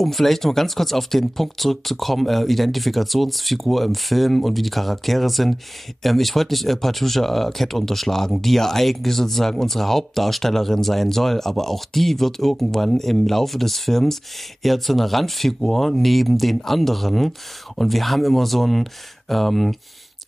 um vielleicht noch ganz kurz auf den Punkt zurückzukommen, äh, Identifikationsfigur im Film und wie die Charaktere sind. Ähm, ich wollte nicht äh, Patricia Cat unterschlagen, die ja eigentlich sozusagen unsere Hauptdarstellerin sein soll, aber auch die wird irgendwann im Laufe des Films eher zu einer Randfigur neben den anderen. Und wir haben immer so einen ähm,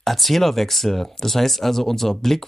Erzählerwechsel. Das heißt also, unser Blick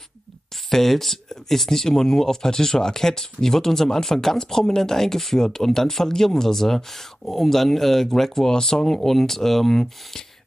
fällt, ist nicht immer nur auf Patricia Arquette. Die wird uns am Anfang ganz prominent eingeführt und dann verlieren wir sie, um dann äh, Greg Song und ähm,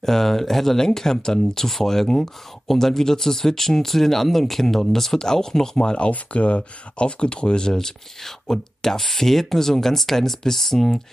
äh, Heather Langkamp dann zu folgen, um dann wieder zu switchen zu den anderen Kindern. Das wird auch nochmal aufge, aufgedröselt. Und da fehlt mir so ein ganz kleines bisschen,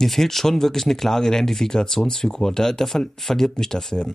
mir fehlt schon wirklich eine klare Identifikationsfigur. Da, da ver verliert mich der Film.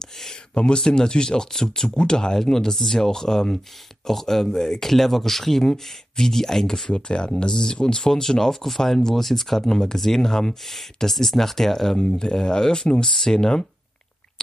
Man muss dem natürlich auch zu, zugute halten und das ist ja auch, ähm, auch ähm, clever geschrieben, wie die eingeführt werden. Das ist uns vorhin schon aufgefallen, wo wir es jetzt gerade nochmal gesehen haben. Das ist nach der ähm, äh, Eröffnungsszene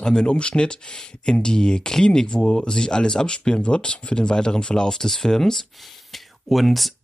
haben wir einen Umschnitt in die Klinik, wo sich alles abspielen wird für den weiteren Verlauf des Films. Und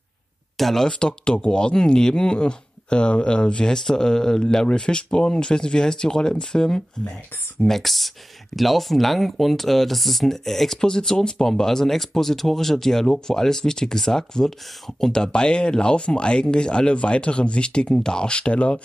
da läuft Dr. Gordon neben äh, äh, äh, wie heißt der, äh, Larry Fishburne, ich weiß nicht, wie heißt die Rolle im Film? Max. Max. Die laufen lang und äh, das ist eine Expositionsbombe, also ein expositorischer Dialog, wo alles wichtig gesagt wird und dabei laufen eigentlich alle weiteren wichtigen Darsteller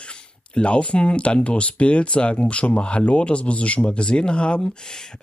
laufen dann durchs Bild, sagen schon mal Hallo, das wir sie schon mal gesehen haben,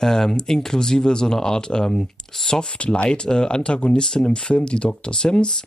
ähm, inklusive so einer Art ähm, Soft-Light-Antagonistin im Film, die Dr. Sims.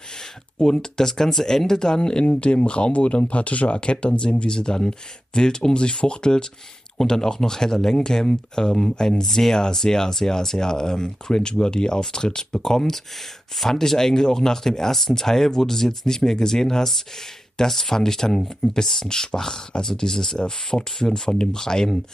Und das Ganze endet dann in dem Raum, wo wir dann Patricia Arquette dann sehen, wie sie dann wild um sich fuchtelt und dann auch noch Heather Langenkamp ähm, einen sehr, sehr, sehr, sehr ähm, cringe-worthy Auftritt bekommt. Fand ich eigentlich auch nach dem ersten Teil, wo du sie jetzt nicht mehr gesehen hast, das fand ich dann ein bisschen schwach. Also dieses äh, Fortführen von dem Reim.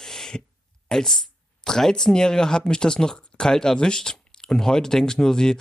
Als 13-Jähriger hat mich das noch kalt erwischt und heute denke ich nur wie,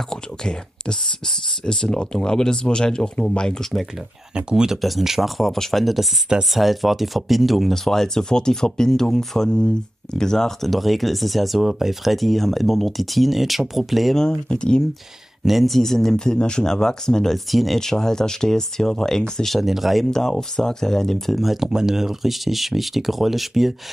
na gut, okay, das ist, ist in Ordnung. Aber das ist wahrscheinlich auch nur mein Geschmäckle. Ja, na gut, ob das nun schwach war, aber ich fand, das ist das halt war die Verbindung. Das war halt sofort die Verbindung von gesagt. In der Regel ist es ja so, bei Freddy haben immer nur die Teenager Probleme mit ihm. Nancy ist in dem Film ja schon erwachsen, wenn du als Teenager halt da stehst, hier aber ängstlich dann den Reim da aufsagt, der ja in dem Film halt nochmal eine richtig wichtige Rolle spielt.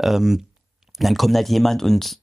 Ähm, dann kommt halt jemand und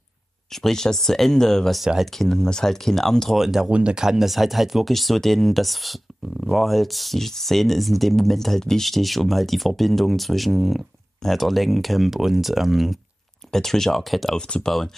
spricht das zu Ende, was ja halt kein, was halt kein anderer in der Runde kann. Das hat halt wirklich so den, das war halt, die Szene ist in dem Moment halt wichtig, um halt die Verbindung zwischen Heather Langenkamp und ähm, Patricia Arquette aufzubauen.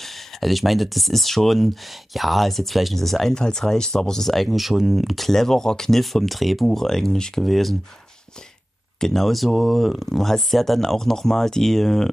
Also ich meine, das ist schon, ja, ist jetzt vielleicht nicht das einfallsreichste, aber es ist eigentlich schon ein cleverer Kniff vom Drehbuch eigentlich gewesen. Genauso hast ja dann auch nochmal die,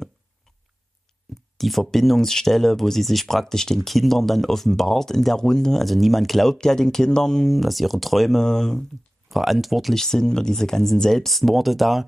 die Verbindungsstelle, wo sie sich praktisch den Kindern dann offenbart in der Runde. Also niemand glaubt ja den Kindern, dass ihre Träume verantwortlich sind für diese ganzen Selbstmorde da.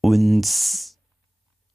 Und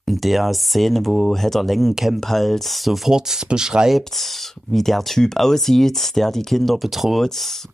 in der Szene, wo Heather Lengenkamp halt sofort beschreibt, wie der Typ aussieht, der die Kinder bedroht,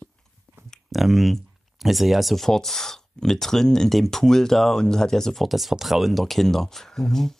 ähm, ist er ja sofort mit drin in dem Pool da und hat ja sofort das Vertrauen der Kinder. Mhm.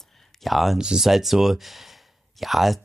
Ja, es ist halt so, ja,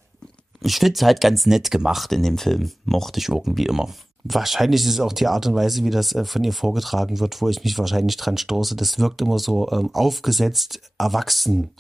ich finde es halt ganz nett gemacht in dem Film. Mochte ich irgendwie immer. Wahrscheinlich ist es auch die Art und Weise, wie das äh, von ihr vorgetragen wird, wo ich mich wahrscheinlich dran stoße. Das wirkt immer so ähm, aufgesetzt erwachsen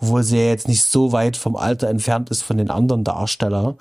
obwohl sie ja jetzt nicht so weit vom Alter entfernt ist von den anderen Darsteller,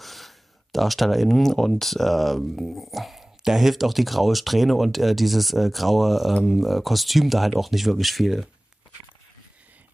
DarstellerInnen und ähm, da hilft auch die graue Strähne und äh, dieses äh, graue ähm, äh, Kostüm da halt auch nicht wirklich viel.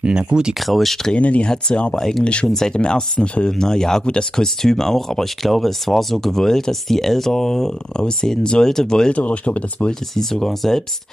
Na gut, die graue Strähne, die hat sie aber eigentlich schon seit dem ersten Film. Ne? Ja gut, das Kostüm auch, aber ich glaube, es war so gewollt, dass die älter aussehen sollte, wollte, oder ich glaube, das wollte sie sogar selbst.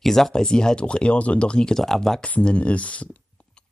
Wie gesagt, weil sie halt auch eher so in der Riege der Erwachsenen ist.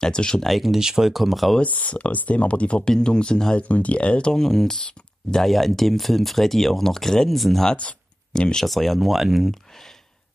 Also schon eigentlich vollkommen raus aus dem, aber die Verbindung sind halt nun die Eltern und da ja in dem Film Freddy auch noch Grenzen hat, nämlich dass er ja nur an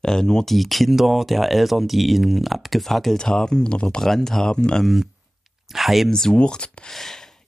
äh, nur die Kinder der Eltern, die ihn abgefackelt haben oder verbrannt haben, ähm, heimsucht,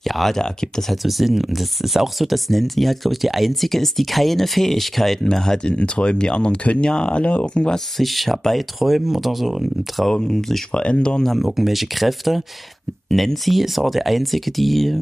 ja, da ergibt das halt so Sinn. Und das ist auch so, dass Nancy halt, glaube ich, die einzige ist, die keine Fähigkeiten mehr hat in den Träumen. Die anderen können ja alle irgendwas sich herbeiträumen oder so im Traum sich verändern, haben irgendwelche Kräfte. Nancy ist auch der einzige, die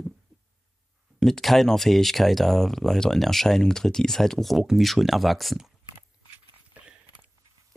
mit keiner Fähigkeit da weiter in Erscheinung tritt. Die ist halt auch irgendwie schon erwachsen.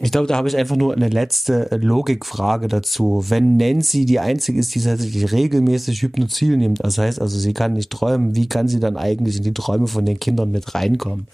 Ich glaube, da habe ich einfach nur eine letzte Logikfrage dazu. Wenn Nancy die einzige ist, die tatsächlich regelmäßig Hypnozil nimmt, das heißt also, sie kann nicht träumen, wie kann sie dann eigentlich in die Träume von den Kindern mit reinkommen?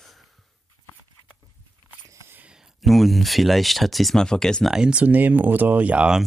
Nun, vielleicht hat sie es mal vergessen einzunehmen oder ja,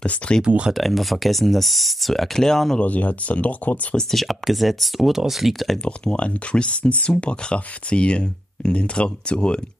das Drehbuch hat einfach vergessen, das zu erklären oder sie hat es dann doch kurzfristig abgesetzt oder es liegt einfach nur an Kristens Superkraft, sie in den Traum zu holen.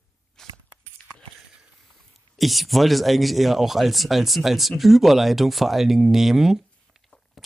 Ich wollte es eigentlich eher auch als, als, als Überleitung vor allen Dingen nehmen.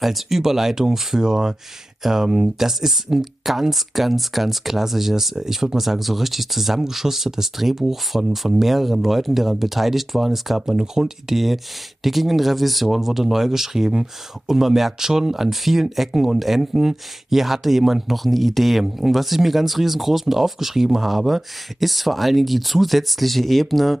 Als Überleitung für ähm, das ist ein ganz, ganz, ganz klassisches, ich würde mal sagen, so richtig zusammengeschustertes Drehbuch von, von mehreren Leuten, die daran beteiligt waren. Es gab mal eine Grundidee, die ging in Revision, wurde neu geschrieben und man merkt schon an vielen Ecken und Enden, hier hatte jemand noch eine Idee. Und was ich mir ganz riesengroß mit aufgeschrieben habe, ist vor allen Dingen die zusätzliche Ebene,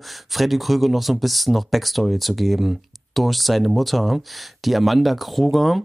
Freddy Krüger noch so ein bisschen noch Backstory zu geben durch seine Mutter, die Amanda Kruger,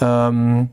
ähm,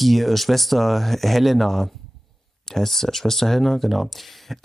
die äh, Schwester Helena, heißt Schwester Helena, genau.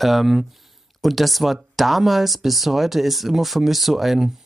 Ähm, und das war damals bis heute ist immer für mich so ein,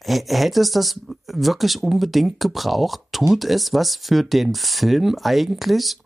hätte es das wirklich unbedingt gebraucht? Tut es was für den Film eigentlich?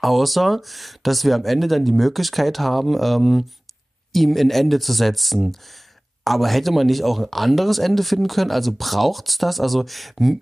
Außer, dass wir am Ende dann die Möglichkeit haben, ähm, ihm ein Ende zu setzen. Aber hätte man nicht auch ein anderes Ende finden können? Also braucht's das? Also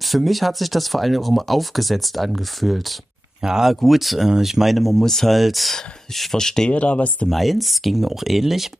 für mich hat sich das vor allem auch immer aufgesetzt angefühlt. Ja, gut, äh, ich meine, man muss halt, ich verstehe da, was du meinst, ging mir auch ähnlich.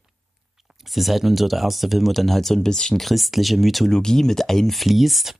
Es ist halt nun so der erste Film, wo dann halt so ein bisschen christliche Mythologie mit einfließt.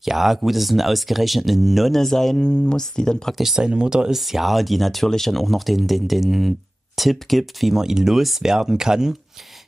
Ja, gut, dass es nun ausgerechnet eine Nonne sein muss, die dann praktisch seine Mutter ist. Ja, die natürlich dann auch noch den, den, den Tipp gibt, wie man ihn loswerden kann.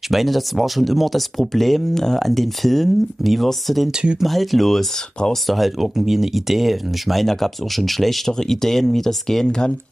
Ich meine, das war schon immer das Problem äh, an den Filmen. Wie wirst du den Typen halt los? Brauchst du halt irgendwie eine Idee. Ich meine, da gab es auch schon schlechtere Ideen, wie das gehen kann.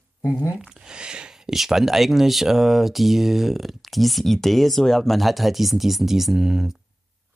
Ich fand eigentlich äh, die diese Idee so, ja, man hat halt diesen, diesen, diesen,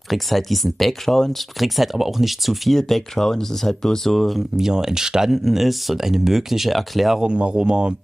kriegst halt diesen Background, kriegst halt aber auch nicht zu viel Background. Es ist halt bloß so, wie er entstanden ist und eine mögliche Erklärung, warum er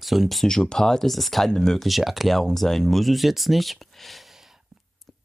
so ein Psychopath ist. Es kann eine mögliche Erklärung sein, muss es jetzt nicht.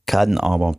Kann aber.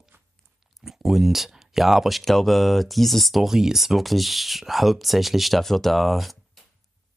Und ja, aber ich glaube, diese Story ist wirklich hauptsächlich dafür da,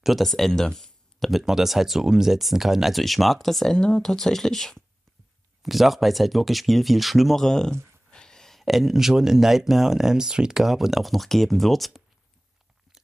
für das Ende, damit man das halt so umsetzen kann. Also ich mag das Ende tatsächlich. Wie gesagt, weil es halt wirklich viel, viel schlimmere Enden schon in Nightmare on Elm Street gab und auch noch geben wird.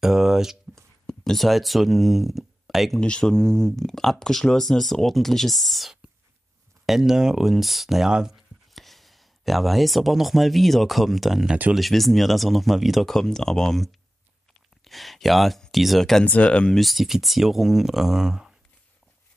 Äh, ist halt so ein, eigentlich so ein abgeschlossenes, ordentliches Ende und naja, wer weiß, ob er nochmal wiederkommt dann. Natürlich wissen wir, dass er nochmal wiederkommt, aber ja, diese ganze ähm, Mystifizierung, äh,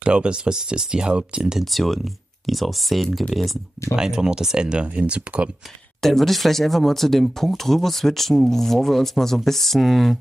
glaube ich, was ist die Hauptintention dieser Szenen gewesen. Einfach nur das Ende hinzubekommen. Dann würde ich vielleicht einfach mal zu dem Punkt rüber switchen, wo wir uns mal so ein bisschen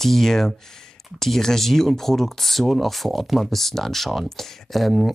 die, die Regie und Produktion auch vor Ort mal ein bisschen anschauen. Ähm,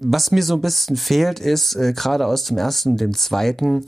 was mir so ein bisschen fehlt, ist äh, gerade aus dem ersten und dem zweiten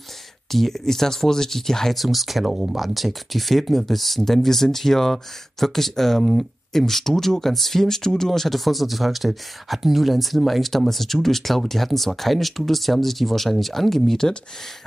die, ich sag's vorsichtig, die Heizungskellerromantik. Die fehlt mir ein bisschen, denn wir sind hier wirklich ähm, im Studio, ganz viel im Studio. Ich hatte vorhin noch die Frage gestellt, hatten New Line Cinema eigentlich damals ein Studio? Ich glaube, die hatten zwar keine Studios, die haben sich die wahrscheinlich angemietet,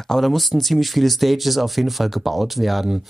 aber da mussten ziemlich viele Stages auf jeden Fall gebaut werden.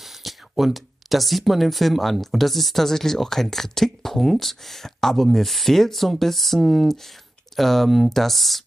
Und das sieht man im Film an. Und das ist tatsächlich auch kein Kritikpunkt, aber mir fehlt so ein bisschen ähm, das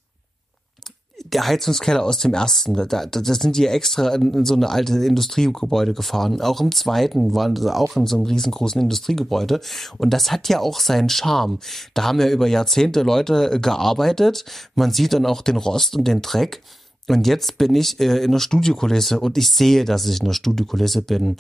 der Heizungskeller aus dem ersten, da, da, da sind die extra in, in so eine alte Industriegebäude gefahren. Auch im zweiten waren sie auch in so einem riesengroßen Industriegebäude. Und das hat ja auch seinen Charme. Da haben ja über Jahrzehnte Leute gearbeitet. Man sieht dann auch den Rost und den Dreck. Und jetzt bin ich äh, in der Studiokulisse und ich sehe, dass ich in der Studiokulisse bin.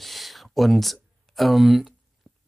Und ähm,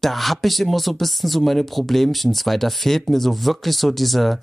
da habe ich immer so ein bisschen so meine Problemchen, weil da fehlt mir so wirklich so diese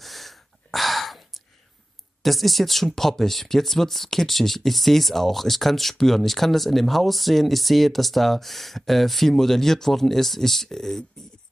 das ist jetzt schon poppig. Jetzt wird's kitschig. Ich sehe es auch. Ich kann es spüren. Ich kann das in dem Haus sehen. Ich sehe, dass da äh, viel modelliert worden ist. Ich, äh,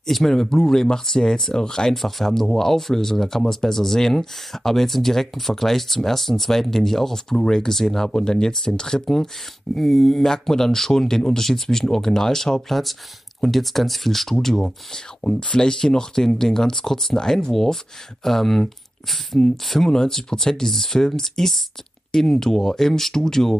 ich meine, mit Blu-ray macht's ja jetzt auch einfach. Wir haben eine hohe Auflösung, da kann man es besser sehen. Aber jetzt im direkten Vergleich zum ersten und zweiten, den ich auch auf Blu-ray gesehen habe, und dann jetzt den dritten, merkt man dann schon den Unterschied zwischen Originalschauplatz und jetzt ganz viel Studio. Und vielleicht hier noch den, den ganz kurzen Einwurf. Ähm, 95 Prozent dieses Films ist indoor, im Studio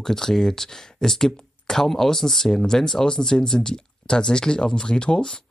gedreht. Es gibt kaum Außenszenen. Wenn es Außenszenen sind, die tatsächlich auf dem Friedhof.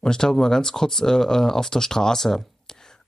Und ich glaube mal ganz kurz äh, auf der Straße.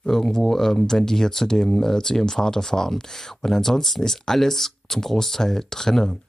Irgendwo, ähm, wenn die hier zu dem, äh, zu ihrem Vater fahren. Und ansonsten ist alles zum Großteil drinne.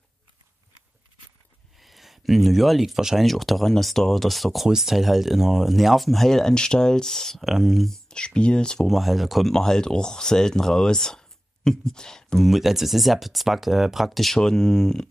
Naja, liegt wahrscheinlich auch daran, dass der, dass der Großteil halt in einer Nervenheilanstalt ähm, spielt, wo man halt, da kommt man halt auch selten raus. also es ist ja zwar äh, praktisch schon,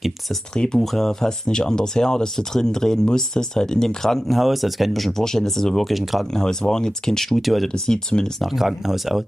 gibt es das Drehbuch ja fast nicht anders her, dass du drin drehen musstest, halt in dem Krankenhaus. Also kann ich mir schon vorstellen, dass es so wirklich ein Krankenhaus war und jetzt kein Studio, also das sieht zumindest nach Krankenhaus aus.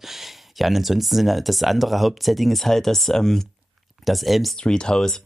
Ja, und ansonsten sind das andere Hauptsetting ist halt das, ähm, das Elm Street Haus.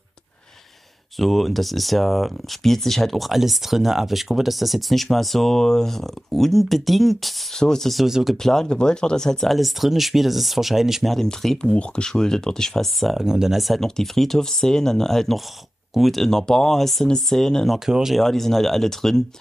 So, und das ist ja, spielt sich halt auch alles drinne ab. Ich glaube, dass das jetzt nicht mal so unbedingt so, so, so, so geplant, gewollt war, dass halt alles drinne spielt. Das ist wahrscheinlich mehr dem Drehbuch geschuldet, würde ich fast sagen. Und dann hast du halt noch die Friedhofsszenen, dann halt noch gut in der Bar hast du eine Szene, in der Kirche, ja, die sind halt alle drin.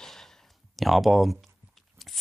Ja, aber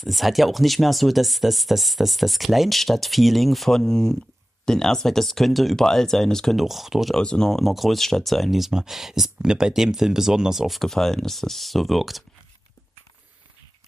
es hat ja auch nicht mehr so das, das, das, das, das Kleinstadt-Feeling von den ersten, das könnte überall sein, es könnte auch durchaus in einer, in einer Großstadt sein diesmal. Ist mir bei dem Film besonders aufgefallen, dass das so wirkt.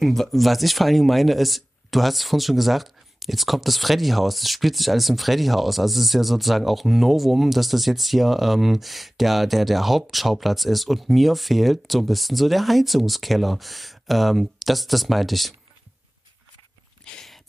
Was ich vor allen Dingen meine ist, du hast vorhin schon gesagt, Jetzt kommt das Freddy-Haus. Das spielt sich alles im Freddy-Haus. Also es ist ja sozusagen auch ein Novum, dass das jetzt hier ähm, der, der, der Hauptschauplatz ist. Und mir fehlt so ein bisschen so der Heizungskeller. Ähm, das, das meinte ich.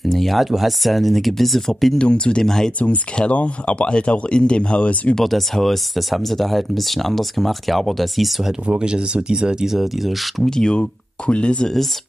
Naja, du hast ja eine gewisse Verbindung zu dem Heizungskeller, aber halt auch in dem Haus, über das Haus. Das haben sie da halt ein bisschen anders gemacht. Ja, aber da siehst du halt auch wirklich, dass es so diese, diese, diese Studiokulisse ist.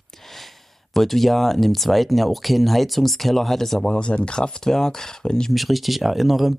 Weil du ja in dem zweiten ja auch keinen Heizungskeller hattest, aber das ist ja ein Kraftwerk, wenn ich mich richtig erinnere.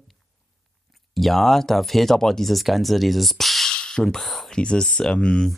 Ja, da fehlt aber dieses ganze, dieses Psch und Psch, dieses, ähm,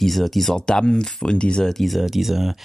diese, dieser Dampf und diese, diese, diese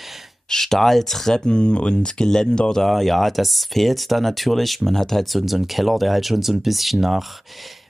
Stahltreppen und Geländer da, ja, das fehlt da natürlich. Man hat halt so, so einen Keller, der halt schon so ein bisschen nach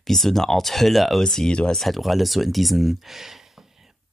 wie so eine Art Hölle aussieht. Du hast halt auch alles so in diesem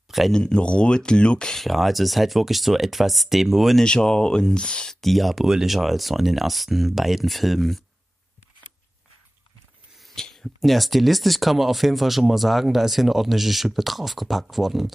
brennenden Rot-Look. Ja, also es ist halt wirklich so etwas dämonischer und diabolischer als so in den ersten beiden Filmen. Ja, stilistisch kann man auf jeden Fall schon mal sagen, da ist hier eine ordentliche Schippe draufgepackt worden.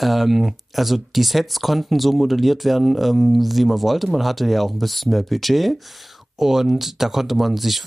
Ähm, also die Sets konnten so modelliert werden, ähm, wie man wollte. Man hatte ja auch ein bisschen mehr Budget und da konnte man sich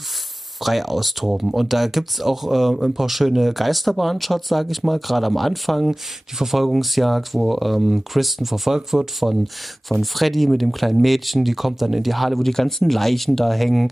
frei austoben. Und da gibt's auch äh, ein paar schöne Geisterbahn-Shots, sage ich mal, gerade am Anfang, die Verfolgungsjagd, wo ähm, Kristen verfolgt wird von, von Freddy mit dem kleinen Mädchen, die kommt dann in die Halle, wo die ganzen Leichen da hängen.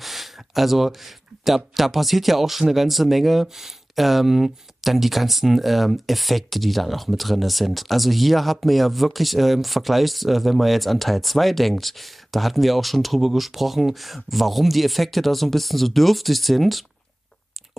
Also da, da passiert ja auch schon eine ganze Menge. Ähm, dann die ganzen ähm, Effekte, die da noch mit drinne sind. Also hier hat man ja wirklich äh, im Vergleich, äh, wenn man jetzt an Teil 2 denkt, da hatten wir auch schon drüber gesprochen, warum die Effekte da so ein bisschen so dürftig sind.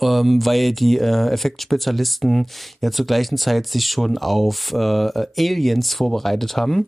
Ähm, weil die äh, Effektspezialisten ja zur gleichen Zeit sich schon auf äh, Aliens vorbereitet haben.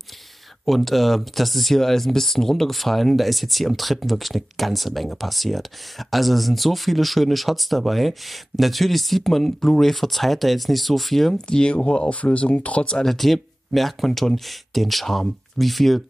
Und äh, das ist hier alles ein bisschen runtergefallen. Da ist jetzt hier im dritten wirklich eine ganze Menge passiert. Also es sind so viele schöne Shots dabei. Natürlich sieht man, Blu-ray verzeiht da jetzt nicht so viel, die hohe Auflösung. Trotz alledem merkt man schon den Charme, wie viel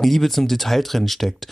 Liebe zum Detail drin steckt.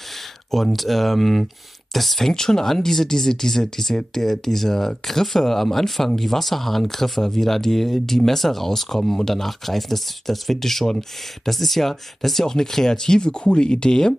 Und ähm, das fängt schon an, diese, diese, diese, diese, die, diese Griffe am Anfang, die Wasserhahngriffe, wie da die, die Messer rauskommen und danach greifen, das, das finde ich schon, das ist ja, das ist ja auch eine kreative, coole Idee.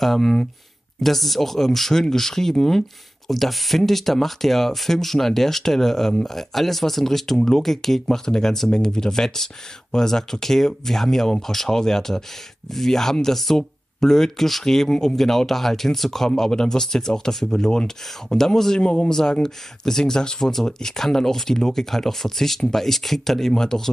Ähm, das ist auch ähm, schön geschrieben. Und da finde ich, da macht der Film schon an der Stelle ähm, alles, was in Richtung Logik geht, macht eine ganze Menge wieder wett. Wo er sagt, okay, wir haben hier aber ein paar Schauwerte. Wir haben das so blöd geschrieben, um genau da halt hinzukommen, aber dann wirst du jetzt auch dafür belohnt. Und da muss ich immer rum sagen, deswegen sagst du vorhin so, ich kann dann auch auf die Logik halt auch verzichten, weil ich krieg dann eben halt auch so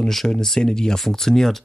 eine schöne Szene, die ja funktioniert.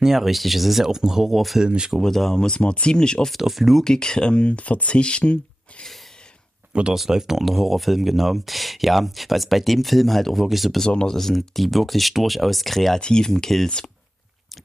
Ja, richtig. Es ist ja auch ein Horrorfilm. Ich glaube, da muss man ziemlich oft auf Logik ähm, verzichten. Oder es läuft nur unter Horrorfilm, genau. Ja, was bei dem Film halt auch wirklich so besonders ist, sind die wirklich durchaus kreativen Kills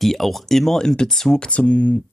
die auch immer in Bezug zum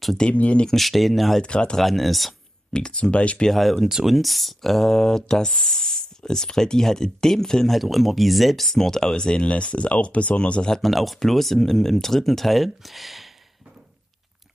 zu demjenigen stehen, der halt gerade dran ist. Wie zum Beispiel halt uns uns, äh, dass es Freddy halt in dem Film halt auch immer wie Selbstmord aussehen lässt, ist auch besonders. Das hat man auch bloß im, im, im dritten Teil.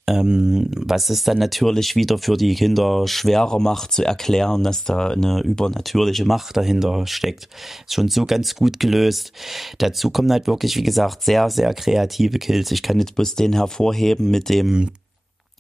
Ähm, was es dann natürlich wieder für die Kinder schwerer macht zu erklären, dass da eine übernatürliche Macht dahinter steckt. Ist schon so ganz gut gelöst. Dazu kommen halt wirklich, wie gesagt, sehr, sehr kreative Kills. Ich kann jetzt bloß den hervorheben mit dem,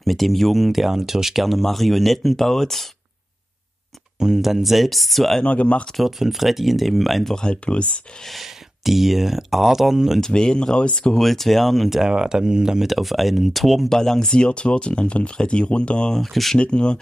mit dem Jungen, der natürlich gerne Marionetten baut und dann selbst zu einer gemacht wird von Freddy, indem einfach halt bloß die Adern und Wehen rausgeholt werden und er dann damit auf einen Turm balanciert wird und dann von Freddy runtergeschnitten wird.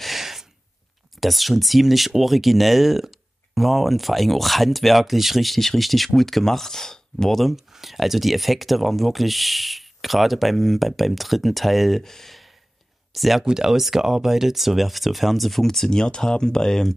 Das ist schon ziemlich originell war und vor allem auch handwerklich richtig, richtig gut gemacht wurde. Also die Effekte waren wirklich gerade beim, beim, beim dritten Teil sehr gut ausgearbeitet, sofern sie funktioniert haben. Bei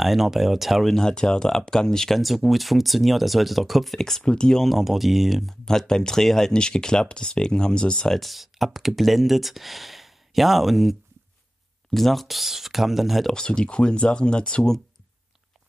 einer bei Taryn hat ja der Abgang nicht ganz so gut funktioniert. Da sollte der Kopf explodieren, aber die hat beim Dreh halt nicht geklappt. Deswegen haben sie es halt abgeblendet. Ja, und wie gesagt, kamen dann halt auch so die coolen Sachen dazu.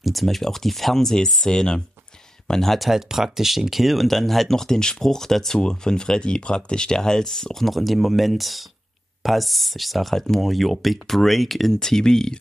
Und zum Beispiel auch die Fernsehszene. Man hat halt praktisch den Kill und dann halt noch den Spruch dazu von Freddy praktisch, der halt auch noch in dem Moment passt. Ich sag halt nur Your Big Break in TV.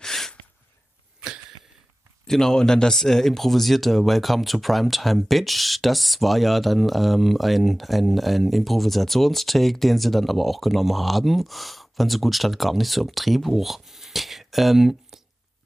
Genau, und dann das äh, improvisierte Welcome to Primetime Bitch, das war ja dann ähm, ein, ein, ein Improvisationstake, den sie dann aber auch genommen haben, Ganz so gut stand gar nicht so im Drehbuch. Ähm,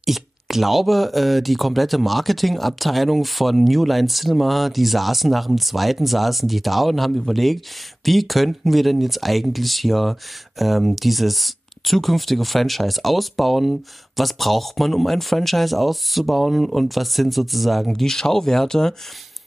ich glaube, äh, die komplette Marketingabteilung von New Line Cinema, die saßen nach dem zweiten, saßen die da und haben überlegt, wie könnten wir denn jetzt eigentlich hier ähm, dieses zukünftige Franchise ausbauen? Was braucht man, um ein Franchise auszubauen? Und was sind sozusagen die Schauwerte?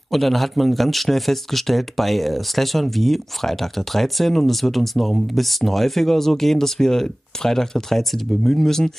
Und dann hat man ganz schnell festgestellt, bei äh, Slashern wie Freitag der 13. und es wird uns noch ein bisschen häufiger so gehen, dass wir Freitag der 13. bemühen müssen,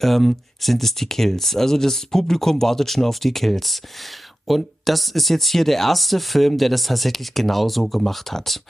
ähm, sind es die Kills. Also das Publikum wartet schon auf die Kills. Und das ist jetzt hier der erste Film, der das tatsächlich genauso gemacht hat.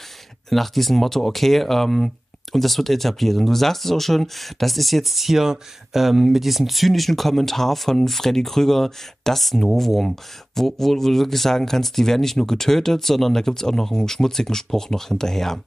Nach diesem Motto, okay, ähm, und das wird etabliert. Und du sagst es auch schon, das ist jetzt hier ähm, mit diesem zynischen Kommentar von Freddy Krüger das Novum, wo, wo, wo du wirklich sagen kannst, die werden nicht nur getötet, sondern da gibt's auch noch einen schmutzigen Spruch noch hinterher.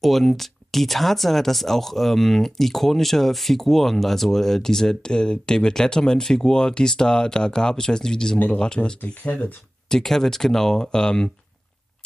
Und die Tatsache, dass auch ähm, ikonische Figuren, also äh, diese äh, David Letterman-Figur, die es da, da gab, ich weiß nicht, wie dieser Moderator ist. Dick Cavett. Dick Cavett, genau. Ähm, äh,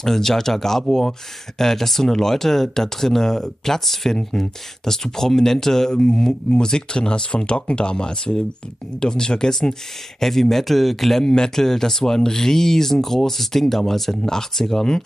Jaja Gabor, äh, dass so eine Leute da drinne Platz finden, dass du prominente Mu Musik drin hast von Docken damals. Wir dürfen nicht vergessen, Heavy Metal, Glam Metal, das war ein riesengroßes Ding damals in den 80ern.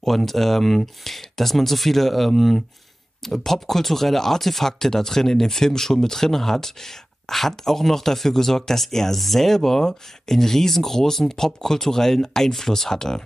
Und ähm, dass man so viele ähm, popkulturelle Artefakte da drin in dem Film schon mit drin hat, hat auch noch dafür gesorgt, dass er selber einen riesengroßen popkulturellen Einfluss hatte.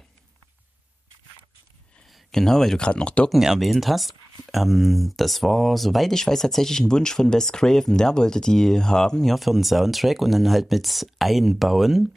Genau, weil du gerade noch Docken erwähnt hast. Ähm, das war, soweit ich weiß, tatsächlich ein Wunsch von Wes Craven. Der wollte die haben, ja, für den Soundtrack und dann halt mit einbauen.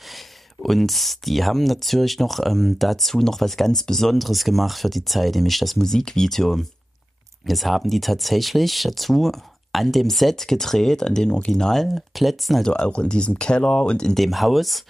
Und die haben natürlich noch ähm, dazu noch was ganz Besonderes gemacht für die Zeit, nämlich das Musikvideo. Das haben die tatsächlich dazu an dem Set gedreht, an den Originalplätzen, also auch in diesem Keller und in dem Haus.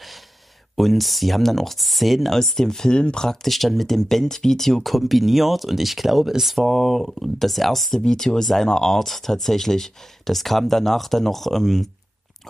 Und sie haben dann auch Szenen aus dem Film praktisch dann mit dem Bandvideo kombiniert. Und ich glaube, es war das erste Video seiner Art tatsächlich. Das kam danach dann noch ähm,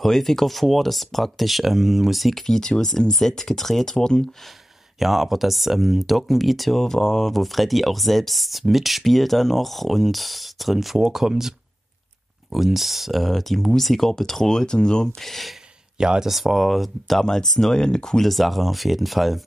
häufiger vor, dass praktisch ähm, Musikvideos im Set gedreht wurden. Ja, aber das ähm, Dockenvideo war, wo Freddy auch selbst mitspielt dann noch und drin vorkommt und äh, die Musiker bedroht und so ja, das war damals neu und eine coole Sache auf jeden Fall.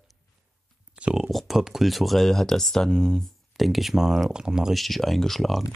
So auch popkulturell hat das dann, denke ich mal, auch nochmal richtig eingeschlagen.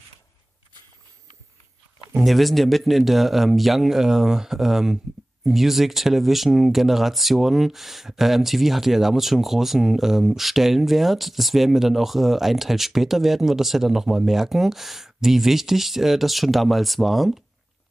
Ja, wir sind ja mitten in der ähm, Young äh, ähm, Music Television Generation. Äh, MTV hatte ja damals schon einen großen ähm, Stellenwert. Das werden wir dann auch äh, einen Teil später werden wir das ja dann nochmal merken, wie wichtig äh, das schon damals war.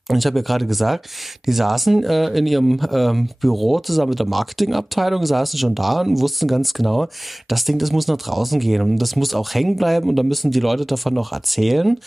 Und ich habe ja gerade gesagt, die saßen äh, in ihrem ähm, Büro zusammen mit der Marketingabteilung, saßen schon da und wussten ganz genau, das Ding, das muss nach draußen gehen und das muss auch hängen bleiben und da müssen die Leute davon noch erzählen.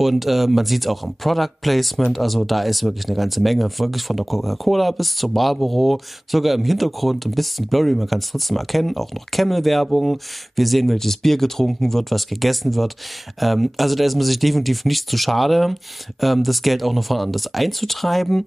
Und äh, man sieht es auch im Product Placement, also da ist wirklich eine ganze Menge, wirklich von der Coca-Cola bis zum Marlboro, sogar im Hintergrund ein bisschen blurry, man kann es trotzdem erkennen, auch noch Camel-Werbung. Wir sehen, welches Bier getrunken wird, was gegessen wird. Ähm, also da ist man sich definitiv nicht zu schade, ähm, das Geld auch noch von anders einzutreiben.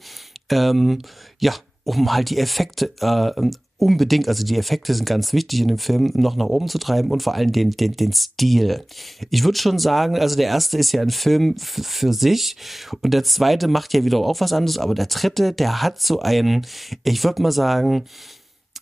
Ähm, ja, um halt die Effekte äh, unbedingt, also die Effekte sind ganz wichtig in dem Film, noch nach oben zu treiben und vor allem den, den, den Stil. Ich würde schon sagen, also der erste ist ja ein Film für sich und der zweite macht ja wieder auch was anderes, aber der dritte, der hat so einen, ich würde mal sagen,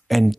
ein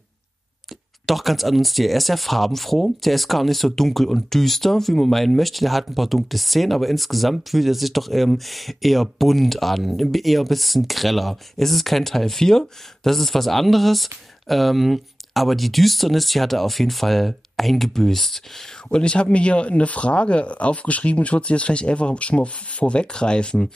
doch ganz anderen Stil. Er ist ja farbenfroh, der ist gar nicht so dunkel und düster, wie man meinen möchte. Der hat ein paar dunkle Szenen, aber insgesamt fühlt er sich doch ähm, eher bunt an, eher ein bisschen greller. Es ist kein Teil 4, das ist was anderes, ähm, aber die Düsternis, die hat er auf jeden Fall eingebüßt. Und ich habe mir hier eine Frage aufgeschrieben, ich würde sie jetzt vielleicht einfach schon mal vorweggreifen.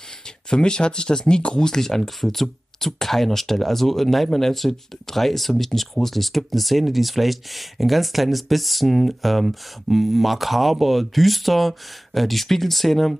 Für mich hat sich das nie gruselig angefühlt, zu, zu keiner Stelle. Also Nightmare on Elm Street 3 ist für mich nicht gruselig. Es gibt eine Szene, die ist vielleicht ein ganz kleines bisschen ähm, makaber, düster, äh, die Spiegelszene.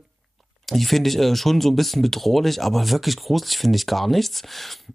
Die finde ich äh, schon so ein bisschen bedrohlich, aber wirklich gruselig finde ich gar nichts.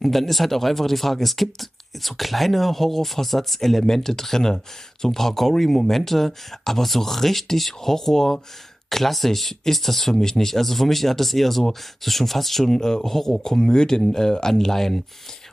Und dann ist halt auch einfach die Frage, es gibt so kleine Horrorversatzelemente drinne, so ein paar gory Momente, aber so richtig Horror klassisch ist das für mich nicht. Also für mich hat das eher so so schon fast schon äh, Horrorkomödien äh, Anleihen.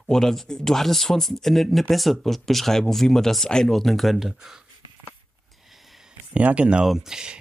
Oder du hattest vor uns eine, eine bessere Beschreibung, wie man das einordnen könnte. Ja, genau.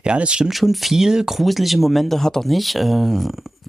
Ja, das stimmt schon. Viel gruselige Momente hat er nicht. Äh,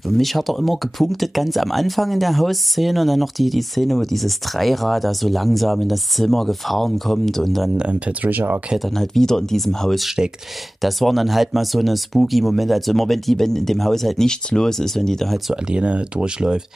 für mich hat er immer gepunktet, ganz am Anfang in der Hausszene und dann noch die, die Szene, wo dieses Dreirad da so langsam in das Zimmer gefahren kommt und dann ähm, Patricia Arquette dann halt wieder in diesem Haus steckt. Das waren dann halt mal so eine spooky Momente. Also immer wenn die, wenn in dem Haus halt nichts los ist, wenn die da halt so alleine durchläuft.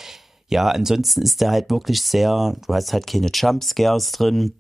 Ja, ansonsten ist der halt wirklich sehr, du hast halt keine Jumpscares drin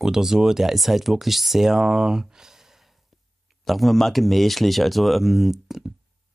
oder so. Der ist halt wirklich sehr, sagen wir mal, gemächlich. Also ähm,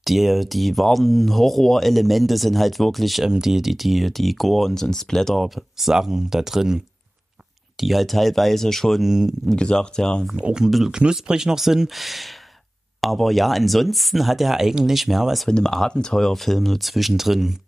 die, die wahren Horror-Elemente sind halt wirklich ähm, die, die, die, die Gore- und, und Splatter-Sachen da drin, die halt teilweise schon, wie gesagt, ja, auch ein bisschen knusprig noch sind. Aber ja, ansonsten hat er eigentlich mehr was von einem Abenteuerfilm so zwischendrin.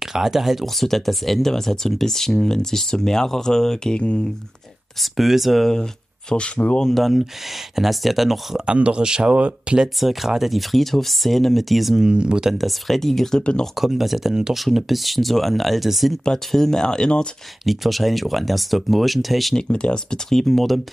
Gerade halt auch so das Ende, was halt so ein bisschen, wenn sich so mehrere gegen das Böse verschwören dann. Dann hast du ja dann noch andere Schauplätze, gerade die Friedhofsszene mit diesem, wo dann das Freddy-Gerippe noch kommt, was ja dann doch schon ein bisschen so an alte Sindbad-Filme erinnert. Liegt wahrscheinlich auch an der Stop-Motion-Technik, mit der es betrieben wurde.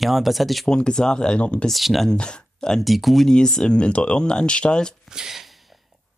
Ja, was hatte ich vorhin gesagt? Erinnert ein bisschen an, an die Goonies im, in der Irrenanstalt.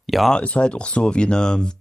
Ja, ist halt auch so wie eine,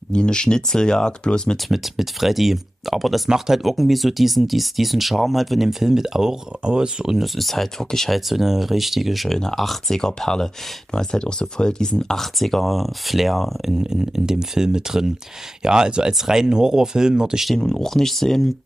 wie eine Schnitzeljagd, bloß mit, mit, mit Freddy. Aber das macht halt irgendwie so diesen, diesen, diesen Charme halt von dem Film mit auch aus. Und es ist halt wirklich halt so eine richtige schöne 80er Perle. Du hast halt auch so voll diesen 80er Flair in, in, in dem Film mit drin. Ja, also als reinen Horrorfilm würde ich den nun auch nicht sehen.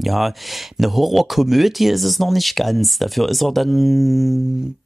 Ja, eine Horrorkomödie ist es noch nicht ganz. Dafür ist er dann,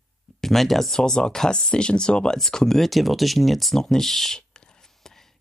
ich meine, der ist zwar sarkastisch und so, aber als Komödie würde ich ihn jetzt noch nicht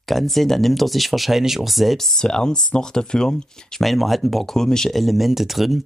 ganz sehen, dann nimmt er sich wahrscheinlich auch selbst zu ernst noch dafür. Ich meine, man hat ein paar komische Elemente drin.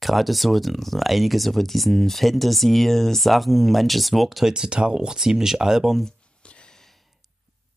Gerade so einige so von diesen Fantasy-Sachen. Manches wirkt heutzutage auch ziemlich albern.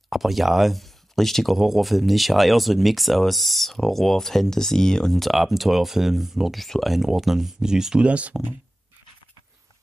Aber ja, richtiger Horrorfilm nicht. Ja, eher so ein Mix aus Horror, Fantasy und Abenteuerfilm würde ich so einordnen. Wie siehst du das?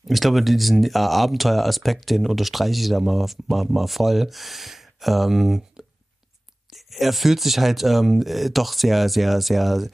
Ich glaube, diesen äh, Abenteueraspekt, den unterstreiche ich da mal, mal, mal voll ähm, er fühlt sich halt ähm, doch sehr, sehr, sehr.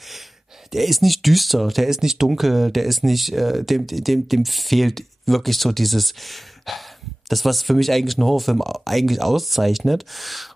Der ist nicht düster, der ist nicht dunkel, der ist nicht, äh, dem, dem, dem fehlt wirklich so dieses, das was für mich eigentlich ein Horrorfilm eigentlich auszeichnet.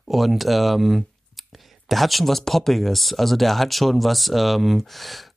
Und ähm, der hat schon was Poppiges, also der hat schon was. Ähm,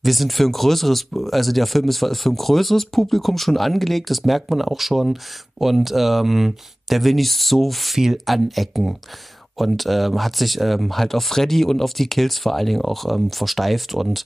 wir sind für ein größeres, also der Film ist für ein größeres Publikum schon angelegt, das merkt man auch schon. Und ähm, der will nicht so viel anecken und ähm, hat sich ähm, halt auf Freddy und auf die Kills vor allen Dingen auch ähm, versteift und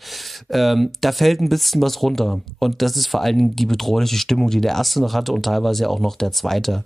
ähm, da fällt ein bisschen was runter und das ist vor allen Dingen die bedrohliche Stimmung, die der erste noch hatte und teilweise auch noch der zweite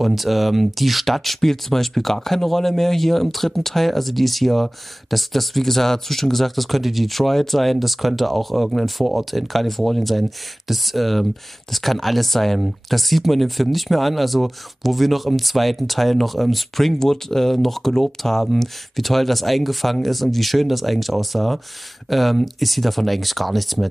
und ähm, die Stadt spielt zum Beispiel gar keine Rolle mehr hier im dritten Teil. Also die ist hier, das, das wie gesagt, hat schon gesagt, das könnte Detroit sein, das könnte auch irgendein Vorort in Kalifornien sein. Das, ähm, das kann alles sein. Das sieht man im Film nicht mehr an. Also wo wir noch im zweiten Teil noch ähm, Springwood äh, noch gelobt haben, wie toll das eingefangen ist und wie schön das eigentlich aussah, ähm, ist hier davon eigentlich gar nichts mehr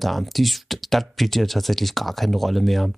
da. Die Stadt spielt hier tatsächlich gar keine Rolle mehr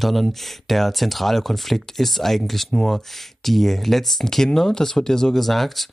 sondern der zentrale Konflikt ist eigentlich nur die letzten Kinder, das wird ja so gesagt,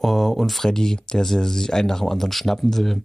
äh, und Freddy, der sich einen nach dem anderen schnappen will.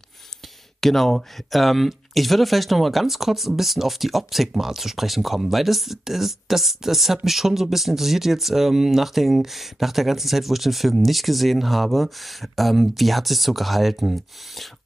Genau. Ähm, ich würde vielleicht noch mal ganz kurz ein bisschen auf die Optik mal zu sprechen kommen, weil das das das, das hat mich schon so ein bisschen interessiert jetzt ähm, nach den nach der ganzen Zeit, wo ich den Film nicht gesehen habe. Ähm, wie hat sich so gehalten?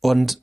Und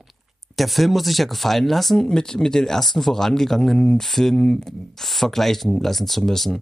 der Film muss sich ja gefallen lassen, mit, mit den ersten vorangegangenen Filmen vergleichen lassen zu müssen.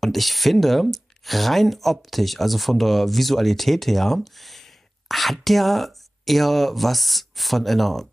Und ich finde, rein optisch, also von der Visualität her, hat der eher was von einer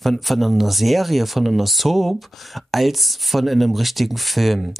von, von einer Serie, von einer Soap, als von einem richtigen Film.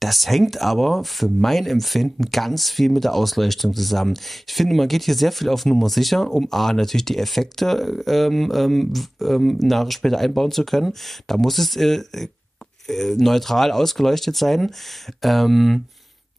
Das hängt aber für mein Empfinden ganz viel mit der Ausleuchtung zusammen. Ich finde, man geht hier sehr viel auf Nummer sicher, um A, natürlich die Effekte ähm, ähm, ähm nach später einbauen zu können. Da muss es äh, äh, neutral ausgeleuchtet sein. Ähm,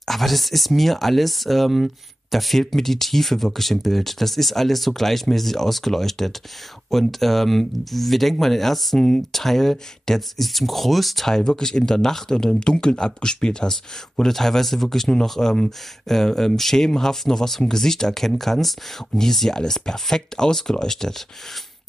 aber das ist mir alles ähm, da fehlt mir die Tiefe wirklich im Bild. Das ist alles so gleichmäßig ausgeleuchtet. Und ähm, wir denken mal den ersten Teil, der ist zum Großteil wirklich in der Nacht oder im Dunkeln abgespielt hast, wo du teilweise wirklich nur noch ähm, äh, ähm, schemenhaft noch was vom Gesicht erkennen kannst. Und hier ist ja alles perfekt ausgeleuchtet.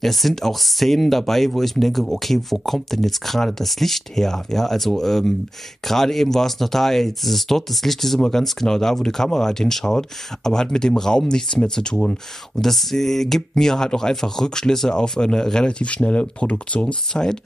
Es sind auch Szenen dabei, wo ich mir denke, okay, wo kommt denn jetzt gerade das Licht her? Ja, also ähm, gerade eben war es noch da, jetzt ist es dort, das Licht ist immer ganz genau da, wo die Kamera halt hinschaut, aber hat mit dem Raum nichts mehr zu tun. Und das äh, gibt mir halt auch einfach Rückschlüsse auf eine relativ schnelle Produktionszeit.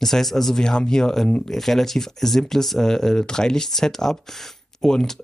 Das heißt also, wir haben hier ein relativ simples äh, äh, Dreilicht-Setup und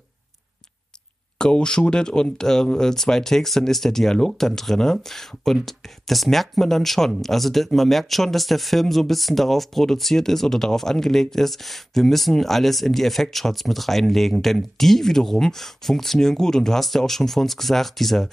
go shoot it und äh, zwei Takes, dann ist der Dialog dann drinne und das merkt man dann schon. Also man merkt schon, dass der Film so ein bisschen darauf produziert ist oder darauf angelegt ist. Wir müssen alles in die Effektshots mit reinlegen, denn die wiederum funktionieren gut und du hast ja auch schon vor uns gesagt, diese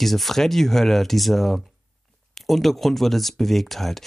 diese Freddy-Hölle, dieser Untergrund, wo das bewegt halt,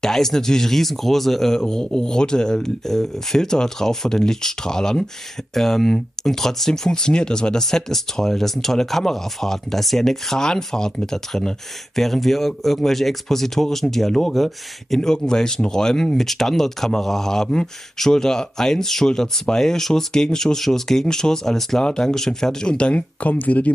da ist natürlich riesengroße äh, rote äh, Filter drauf vor den Lichtstrahlern. Ähm, und trotzdem funktioniert das, weil das Set ist toll. Das sind tolle Kamerafahrten. Da ist ja eine Kranfahrt mit da drinne. Während wir irgendwelche expositorischen Dialoge in irgendwelchen Räumen mit Standardkamera haben. Schulter eins, Schulter zwei, Schuss, Gegenschuss, Schuss, Gegenschuss. Alles klar, Dankeschön, fertig. Und dann kommen wieder die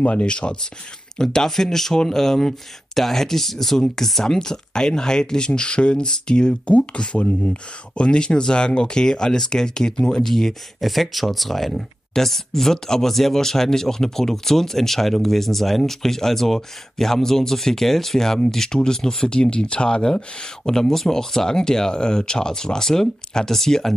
Money Shots. Und da finde ich schon, ähm, da hätte ich so einen gesamteinheitlichen, schönen Stil gut gefunden. Und nicht nur sagen, okay, alles Geld geht nur in die Effektshots rein. Das wird aber sehr wahrscheinlich auch eine Produktionsentscheidung gewesen sein. Sprich also, wir haben so und so viel Geld, wir haben die Studios nur für die und die Tage. Und da muss man auch sagen, der äh, Charles Russell hat das hier an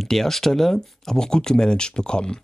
der Stelle aber auch gut gemanagt bekommen.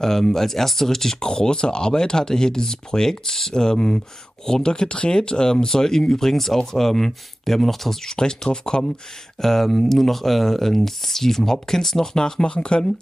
Ähm, als erste richtig große Arbeit hat er hier dieses Projekt ähm, runtergedreht. Ähm, soll ihm übrigens auch, ähm, werden wir noch drauf sprechen drauf kommen, ähm, nur noch äh, Stephen Hopkins noch nachmachen können.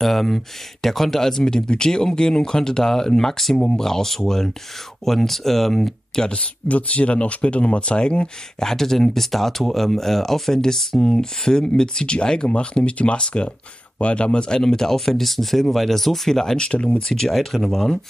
Ähm, der konnte also mit dem Budget umgehen und konnte da ein Maximum rausholen. Und ähm, ja, das wird sich ja dann auch später nochmal zeigen. Er hatte den bis dato ähm, äh, aufwendigsten Film mit CGI gemacht, nämlich die Maske war damals einer mit der aufwendigsten Filme, weil da so viele Einstellungen mit CGI drin waren.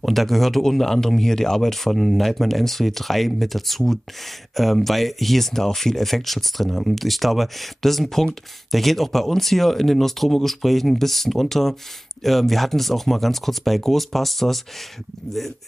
Und da gehörte unter anderem hier die Arbeit von Nightmare on Elm Street 3 mit dazu, ähm, weil hier sind da auch viel Effektschutz drin. Und ich glaube, das ist ein Punkt, der geht auch bei uns hier in den Nostromo-Gesprächen ein bisschen unter. Ähm, wir hatten das auch mal ganz kurz bei Ghostbusters,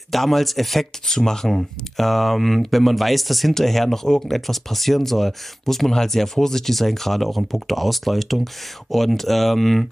damals Effekt zu machen. Ähm, wenn man weiß, dass hinterher noch irgendetwas passieren soll, muss man halt sehr vorsichtig sein, gerade auch in puncto Ausleuchtung. Und ähm,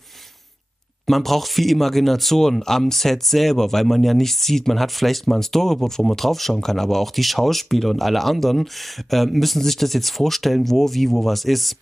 man braucht viel Imagination am Set selber, weil man ja nicht sieht, man hat vielleicht mal ein Storyboard, wo man draufschauen kann, aber auch die Schauspieler und alle anderen äh, müssen sich das jetzt vorstellen, wo, wie, wo was ist.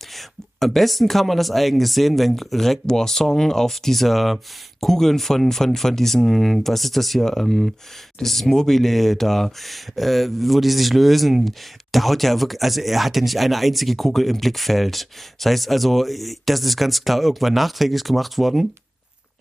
Am besten kann man das eigentlich sehen, wenn Rek Song auf dieser Kugeln von, von, von diesem, was ist das hier, ähm, dieses Mobile da, äh, wo die sich lösen, da haut ja wirklich, also er hat ja nicht eine einzige Kugel im Blickfeld. Das heißt also, das ist ganz klar irgendwann nachträglich gemacht worden.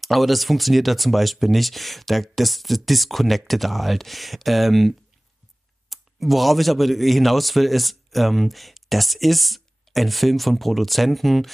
Aber das funktioniert da zum Beispiel nicht. Da, das, das disconnectet da halt. Ähm, worauf ich aber hinaus will, ist, ähm, das ist ein Film von Produzenten,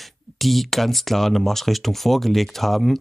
die ganz klar eine Marschrichtung vorgelegt haben.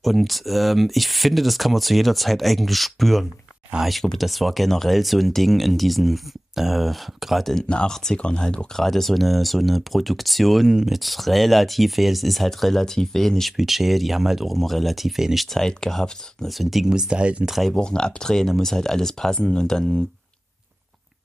Und ähm, ich finde, das kann man zu jeder Zeit eigentlich spüren. Ja, ich glaube, das war generell so ein Ding in diesen, äh, gerade in den 80ern halt auch gerade so eine, so eine Produktion mit relativ, es ist halt relativ wenig Budget, die haben halt auch immer relativ wenig Zeit gehabt. So ein Ding musste halt in drei Wochen abdrehen, da muss halt alles passen und dann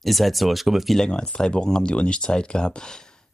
ist halt so, ich glaube, viel länger als drei Wochen haben die auch nicht Zeit gehabt.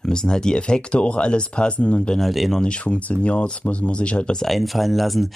Da müssen halt die Effekte auch alles passen und wenn halt eh noch nicht funktioniert, muss man sich halt was einfallen lassen.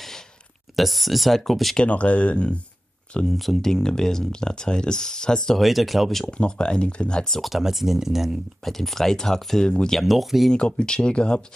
Das ist halt, glaube ich, generell ein so ein, so ein Ding gewesen zu der Zeit. Das hast du heute, glaube ich, auch noch bei einigen Filmen. Hattest du auch damals in den, in den, bei den Freitagfilmen, wo die haben noch weniger Budget gehabt.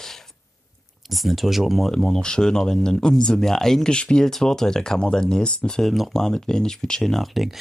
Das ist natürlich auch immer, immer noch schöner, wenn dann umso mehr eingespielt wird, da kann man dann nächsten Film nochmal mit wenig Budget nachlegen.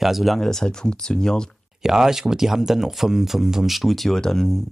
Ja, solange das halt funktioniert. Ja, ich glaube, die haben dann auch vom, vom, vom Studio dann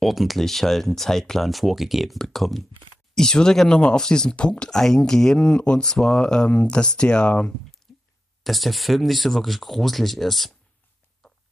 ordentlich halt einen Zeitplan vorgegeben bekommen. Ich würde gerne nochmal auf diesen Punkt eingehen, und zwar, ähm, dass der dass der Film nicht so wirklich gruselig ist.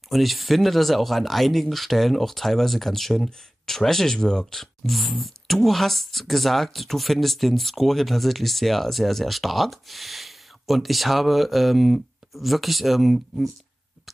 Und ich finde, dass er auch an einigen Stellen auch teilweise ganz schön trashig wirkt. Du hast gesagt, du findest den Score hier tatsächlich sehr, sehr, sehr stark. Und ich habe ähm, wirklich ähm,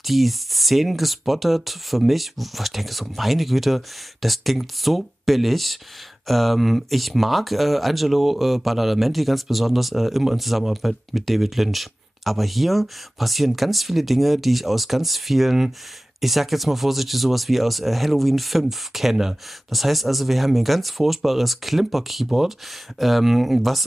die Szenen gespottet für mich, wo ich denke so, meine Güte, das klingt so billig. Ähm, ich mag äh, Angelo äh, Badalamenti ganz besonders äh, immer in Zusammenarbeit mit David Lynch. Aber hier passieren ganz viele Dinge, die ich aus ganz vielen, ich sag jetzt mal vorsichtig, sowas wie aus äh, Halloween 5 kenne. Das heißt also, wir haben hier ein ganz furchtbares Klimper-Keyboard, ähm, was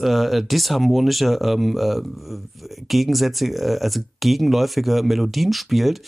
äh, disharmonische ähm, äh, Gegensätze, äh, also gegenläufige Melodien spielt.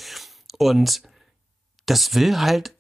Und das will halt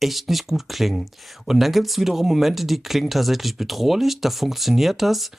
echt nicht gut klingen. Und dann gibt's wiederum Momente, die klingen tatsächlich bedrohlich, da funktioniert das.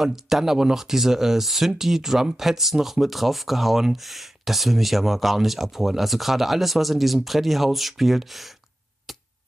Und dann aber noch diese äh, Synthi-Drum-Pads noch mit draufgehauen. Das will mich ja mal gar nicht abholen. Also gerade alles, was in diesem Freddy-Haus spielt,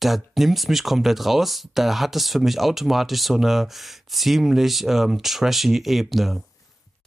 da nimmt's mich komplett raus. Da hat es für mich automatisch so eine ziemlich ähm, trashy Ebene.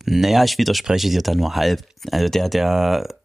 Naja, ich widerspreche dir da nur halb. Also der, der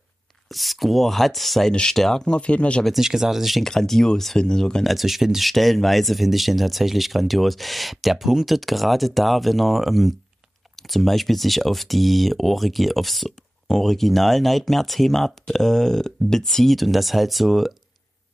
Score hat seine Stärken auf jeden Fall. Ich habe jetzt nicht gesagt, dass ich den grandios finde. Also ich finde stellenweise finde ich den tatsächlich grandios. Der punktet gerade da, wenn er ähm, zum Beispiel sich auf die Origi aufs Original Nightmare-Thema äh, bezieht und das halt so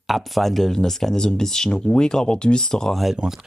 abwandelt und das Ganze so ein bisschen ruhiger, aber düsterer halt macht.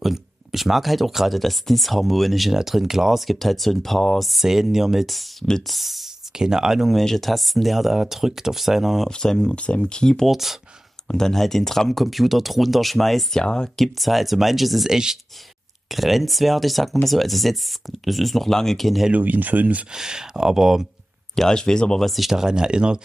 Und ich mag halt auch gerade das Disharmonische da drin. Klar, es gibt halt so ein paar Szenen hier mit, mit keine Ahnung, welche Tasten der da drückt auf seiner, auf seinem, auf seinem Keyboard und dann halt den Drumcomputer drunter schmeißt. Ja, gibt's halt. Also manches ist echt grenzwertig, man mal so. Also es ist jetzt, das ist noch lange kein Halloween 5, aber ja, ich weiß aber, was sich daran erinnert.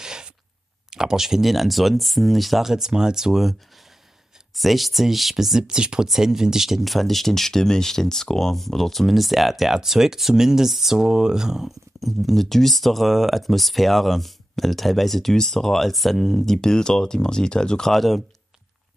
Aber ich finde ihn ansonsten, ich sage jetzt mal so 60 bis 70 Prozent finde ich den, fand ich den stimmig, den Score. Oder zumindest, er, der erzeugt zumindest so eine düstere Atmosphäre. Also teilweise düsterer als dann die Bilder, die man sieht. Also gerade,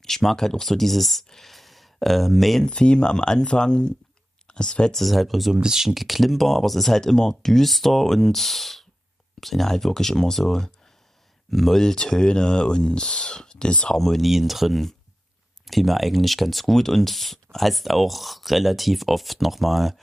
ich mag halt auch so dieses äh, Main-Theme am Anfang. Das Fett ist halt so ein bisschen geklimper, aber es ist halt immer düster und sind ja halt wirklich immer so Molltöne und Disharmonien drin. Fiel mir eigentlich ganz gut und heißt auch relativ oft nochmal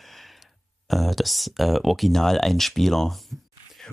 äh, das äh, Original-Einspieler.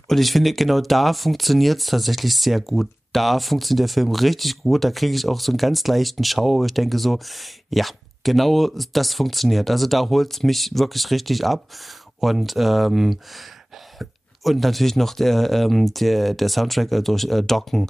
Und ich finde, genau da funktioniert es tatsächlich sehr gut. Da funktioniert der Film richtig gut. Da kriege ich auch so einen ganz leichten Schau. Ich denke so, ja, genau das funktioniert. Also da holt es mich wirklich richtig ab. Und ähm, und natürlich noch der ähm, der der Soundtrack äh, durch äh, Docken.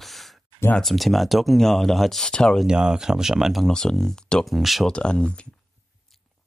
Ja, zum Thema Docken, ja, da hat Taron ja, glaube ich, am Anfang noch so ein Docken-Shirt an,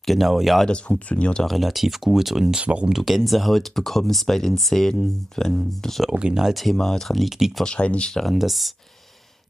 Genau, ja, das funktioniert da relativ gut. Und warum du Gänsehaut bekommst bei den Szenen, wenn das Originalthema dran liegt, liegt wahrscheinlich daran, dass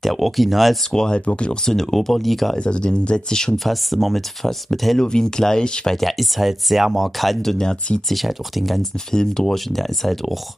der Originalscore halt wirklich auch so eine Oberliga ist. Also den setze ich schon fast immer mit fast mit Halloween gleich, weil der ist halt sehr markant und der zieht sich halt auch den ganzen Film durch und der ist halt auch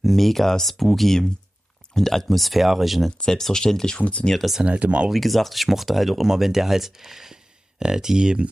mega spooky und atmosphärisch. Und selbstverständlich funktioniert das dann halt immer. Aber wie gesagt, ich mochte halt auch immer, wenn der halt äh, die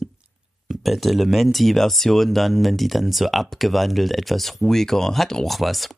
Bad Elementi Version dann, wenn die dann so abgewandelt, etwas ruhiger, hat auch was.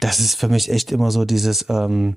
Das ist für mich echt immer so dieses, ähm,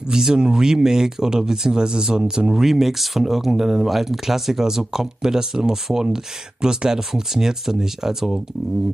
wie so ein Remake oder beziehungsweise so ein, so ein Remix von irgendeinem alten Klassiker, so kommt mir das dann immer vor und bloß leider funktioniert es dann nicht. Also mm,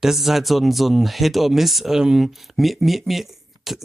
das ist halt so ein, so ein Hit or Miss. Ähm, mir, mir, mir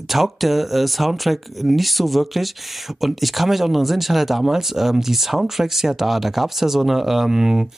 taugt der äh, Soundtrack nicht so wirklich. Und ich kann mich auch noch erinnern, ich hatte damals ähm, die Soundtracks ja da. Da gab es ja so eine, ähm,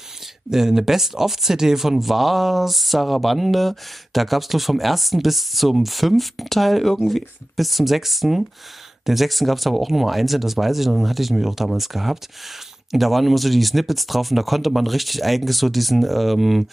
äh, eine Best-of-CD von War Sarabande. Da gab es vom ersten bis zum fünften Teil irgendwie, bis zum sechsten. Den sechsten gab es aber auch nochmal einzeln, das weiß ich, und dann hatte ich nämlich auch damals gehabt. Und da waren immer so die Snippets drauf und da konnte man richtig eigentlich so diesen ähm,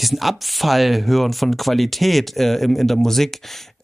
diesen Abfall hören von Qualität äh, im, in der Musik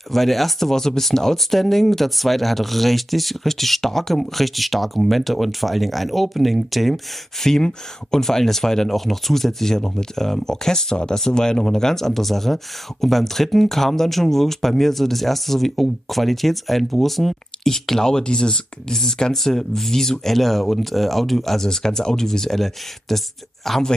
weil der erste war so ein bisschen outstanding, der zweite hatte richtig, richtig starke, richtig starke Momente und vor allen Dingen ein Opening-Theme, Theme und vor allem das war ja dann auch noch zusätzlich ja noch mit ähm, Orchester. Das war ja noch mal eine ganz andere Sache. Und beim dritten kam dann schon wirklich bei mir so das erste so wie, oh, Qualitätseinbußen ich glaube, dieses, dieses ganze visuelle und äh, Audio, also das ganze audiovisuelle, das haben wir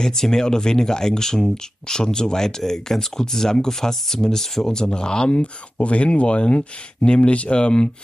jetzt hier mehr oder weniger eigentlich schon, schon soweit äh, ganz gut zusammengefasst, zumindest für unseren Rahmen, wo wir hinwollen, nämlich ähm,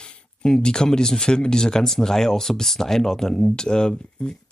wie können wir diesen Film in dieser ganzen Reihe auch so ein bisschen einordnen? Und äh,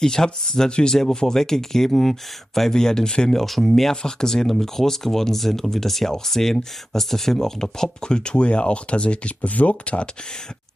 ich habe es natürlich selber vorweggegeben, weil wir ja den Film ja auch schon mehrfach gesehen, damit groß geworden sind und wir das ja auch sehen, was der Film auch in der Popkultur ja auch tatsächlich bewirkt hat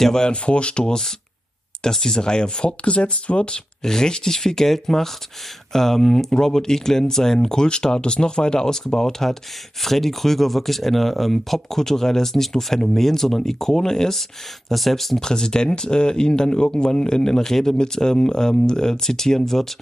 der war ja ein Vorstoß, dass diese Reihe fortgesetzt wird. richtig viel Geld macht, ähm, Robert Eagland seinen Kultstatus noch weiter ausgebaut hat, Freddy Krüger wirklich eine ähm, popkulturelles, nicht nur Phänomen, sondern Ikone ist, dass selbst ein Präsident äh, ihn dann irgendwann in, in einer Rede mit ähm, ähm, äh, zitieren wird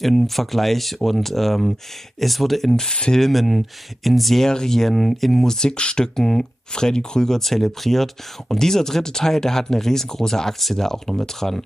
im Vergleich und ähm, es wurde in Filmen, in Serien, in Musikstücken Freddy Krüger zelebriert und dieser dritte Teil, der hat eine riesengroße Aktie da auch noch mit dran.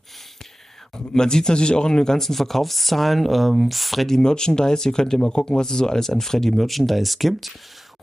Man sieht es natürlich auch in den ganzen Verkaufszahlen. Ähm, Freddy Merchandise, ihr könnt ja mal gucken, was es so alles an Freddy Merchandise gibt.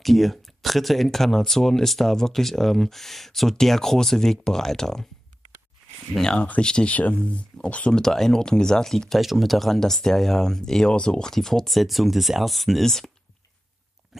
Die dritte Inkarnation ist da wirklich ähm, so der große Wegbereiter. Ja, richtig. Ähm, auch so mit der Einordnung gesagt, liegt vielleicht auch mit daran, dass der ja eher so auch die Fortsetzung des ersten ist.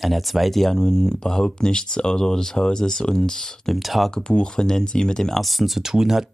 Ja, der zweite ja nun überhaupt nichts außer des Hauses und dem Tagebuch von Nancy mit dem ersten zu tun hat.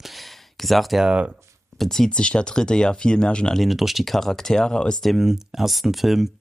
Gesagt, er bezieht sich der dritte ja viel mehr schon alleine durch die Charaktere aus dem ersten Film.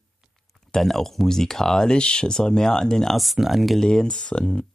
Dann auch musikalisch ist er mehr an den ersten angelehnt,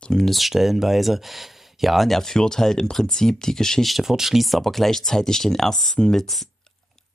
zumindest stellenweise. Ja, und er führt halt im Prinzip die Geschichte fort, schließt aber gleichzeitig den ersten mit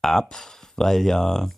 ab, weil ja,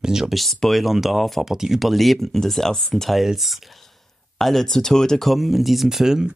ich weiß nicht, ob ich spoilern darf, aber die Überlebenden des ersten Teils alle zu Tode kommen in diesem Film.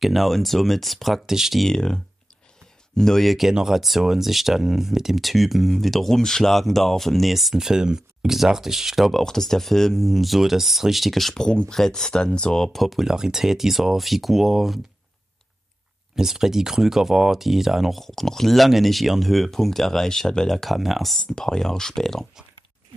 Genau, und somit praktisch die neue Generation sich dann mit dem Typen wieder rumschlagen darf im nächsten Film. Wie gesagt, ich glaube auch, dass der Film so das richtige Sprungbrett dann zur Popularität dieser Figur Miss Freddy Krüger war, die da noch, noch lange nicht ihren Höhepunkt erreicht hat, weil der kam ja erst ein paar Jahre später.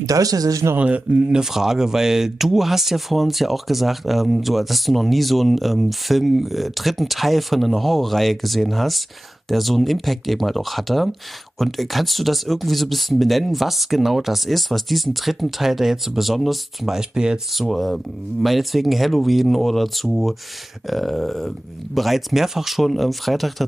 Da ist tatsächlich noch eine, eine Frage, weil du hast ja vor uns ja auch gesagt, ähm, so, dass du noch nie so einen ähm, Film, äh, dritten Teil von einer Horrorreihe gesehen hast der so einen Impact eben halt auch hatte. Und kannst du das irgendwie so ein bisschen benennen, was genau das ist, was diesen dritten Teil da jetzt so besonders, zum Beispiel jetzt zu äh, meinetwegen Halloween oder zu äh, bereits mehrfach schon äh, Freitag der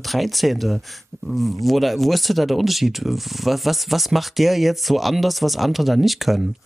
13. Wo, da, wo ist denn da der Unterschied? Was, was, was macht der jetzt so anders, was andere da nicht können?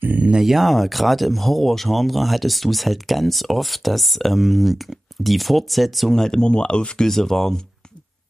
Naja, gerade im Horror-Genre hattest du es halt ganz oft, dass ähm, die Fortsetzungen halt immer nur Aufgüsse waren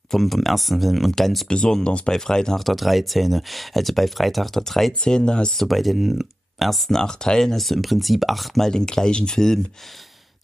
vom, vom ersten Film und ganz besonders bei Freitag der 13. Also bei Freitag der 13. hast du bei den ersten acht Teilen hast du im Prinzip achtmal den gleichen Film.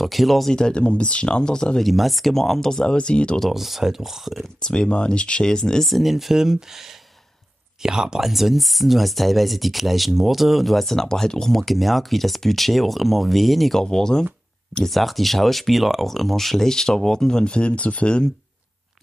Der Killer sieht halt immer ein bisschen anders aus, weil die Maske immer anders aussieht oder es halt auch äh, zweimal nicht Jason ist in den Filmen. Ja, aber ansonsten, du hast teilweise die gleichen Morde und du hast dann aber halt auch immer gemerkt, wie das Budget auch immer weniger wurde. Wie gesagt, die Schauspieler auch immer schlechter wurden von Film zu Film.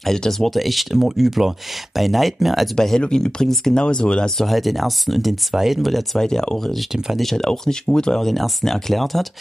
Also das wurde echt immer übler. Bei Nightmare, also bei Halloween übrigens genauso. Da hast du halt den ersten und den zweiten, weil der zweite ja auch, den fand ich halt auch nicht gut, weil er den ersten erklärt hat.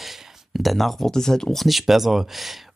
Und danach wurde es halt auch nicht besser.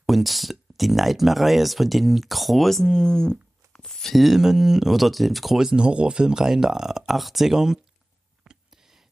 Und die Nightmare-Reihe ist von den großen Filmen oder den großen Horrorfilmreihen der 80er.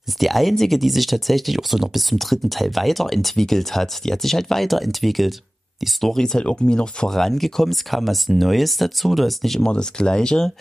Das ist die einzige, die sich tatsächlich auch so noch bis zum dritten Teil weiterentwickelt hat. Die hat sich halt weiterentwickelt die Story ist halt irgendwie noch vorangekommen, es kam was Neues dazu, du hast nicht immer das Gleiche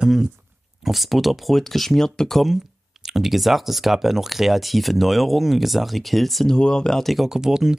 ähm, aufs Butterbrot geschmiert bekommen. Und wie gesagt, es gab ja noch kreative Neuerungen. Wie gesagt, die Kills sind höherwertiger geworden.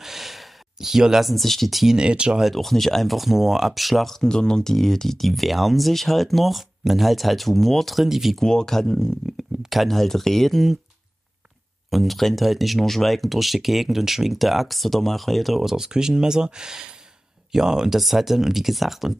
Hier lassen sich die Teenager halt auch nicht einfach nur abschlachten, sondern die, die, die wehren sich halt noch. Man hat halt Humor drin, die Figur kann, kann halt reden, und rennt halt nicht nur schweigend durch die Gegend und schwingt der Axt oder Machete oder das Küchenmesser. Ja, und das hat dann, und wie gesagt, und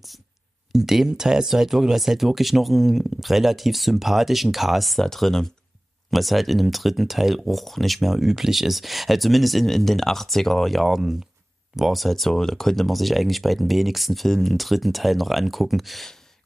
in dem Teil hast du halt wirklich, du hast halt wirklich noch einen relativ sympathischen Cast da drinnen. Was halt in dem dritten Teil auch nicht mehr üblich ist. Halt zumindest in, in den 80er Jahren war es halt so. Da konnte man sich eigentlich bei den wenigsten Filmen den dritten Teil noch angucken.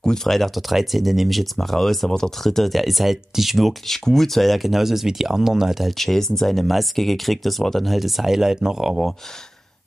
Gut, Freitag der 13. nehme ich jetzt mal raus, aber der dritte, der ist halt nicht wirklich gut, weil er genauso ist wie die anderen. Hat halt Jason seine Maske gekriegt, das war dann halt das Highlight noch, aber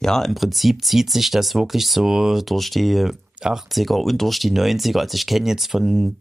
ja, im Prinzip zieht sich das wirklich so durch die 80er und durch die 90er. Also ich kenne jetzt von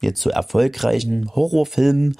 jetzt so erfolgreichen Horrorfilmen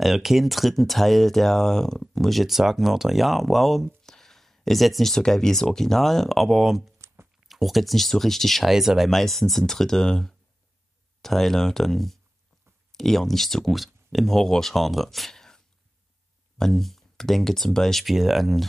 also keinen dritten Teil, der, muss ich jetzt sagen würde, ja, wow, ist jetzt nicht so geil wie das Original, aber auch jetzt nicht so richtig scheiße, weil meistens sind dritte Teile dann eher nicht so gut im Horrorgenre. Man denke zum Beispiel an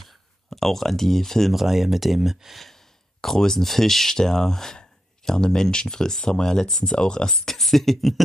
auch an die Filmreihe mit dem großen Fisch, der gerne Menschen frisst. Haben wir ja letztens auch erst gesehen.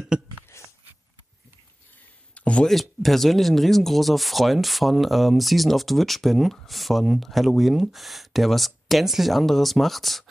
Obwohl ich persönlich ein riesengroßer Freund von ähm, Season of the Witch bin, von Halloween, der was gänzlich anderes macht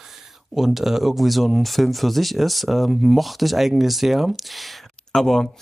und äh, irgendwie so ein Film für sich ist, ähm, mochte ich eigentlich sehr. Aber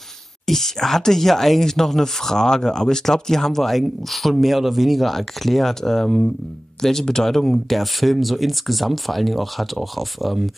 ich hatte hier eigentlich noch eine Frage, aber ich glaube, die haben wir eigentlich schon mehr oder weniger erklärt, ähm, welche Bedeutung der Film so insgesamt vor allen Dingen auch hat, auch auf ähm,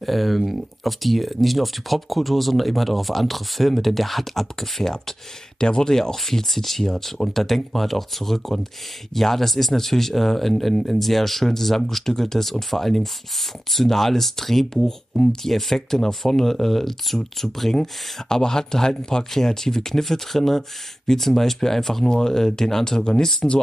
ähm, auf die, nicht nur auf die Popkultur, sondern eben halt auch auf andere Filme, denn der hat abgefärbt. Der wurde ja auch viel zitiert und da denkt man halt auch zurück und ja, das ist natürlich äh, ein, ein, ein sehr schön zusammengestückeltes und vor allen Dingen funktionales Drehbuch, um die Effekte nach vorne äh, zu, zu bringen, aber hat halt ein paar kreative Kniffe drinne, wie zum Beispiel einfach nur äh, den Antagonisten so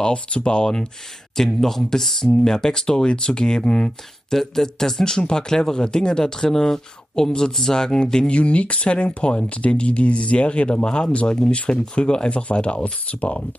aufzubauen, den noch ein bisschen mehr Backstory zu geben, da, da, da sind schon ein paar clevere Dinge da drinne, um sozusagen den Unique Selling Point, den die, die Serie da mal haben soll, nämlich Freddy Krüger einfach weiter auszubauen.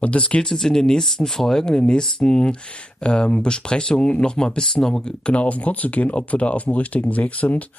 Und das gilt jetzt in den nächsten Folgen, in den nächsten ähm, Besprechungen noch mal ein bisschen noch mal genau auf den Grund zu gehen, ob wir da auf dem richtigen Weg sind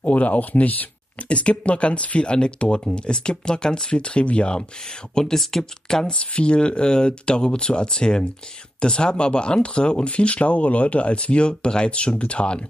oder auch nicht. Es gibt noch ganz viel Anekdoten, es gibt noch ganz viel Trivia und es gibt ganz viel äh, darüber zu erzählen. Das haben aber andere und viel schlauere Leute als wir bereits schon getan.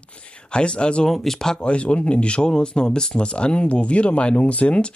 Heißt also, ich pack euch unten in die Shownotes noch ein bisschen was an, wo wir der Meinung sind,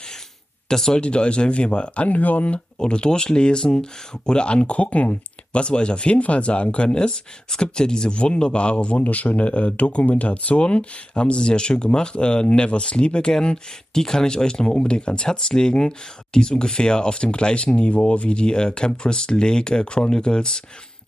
das solltet ihr euch irgendwie mal anhören oder durchlesen oder angucken. Was wir euch auf jeden Fall sagen können ist, es gibt ja diese wunderbare, wunderschöne äh, Dokumentation, haben sie sehr schön gemacht, äh, Never Sleep Again. Die kann ich euch nochmal unbedingt ans Herz legen. Die ist ungefähr auf dem gleichen Niveau wie die äh, Camp Crystal Lake äh, Chronicles.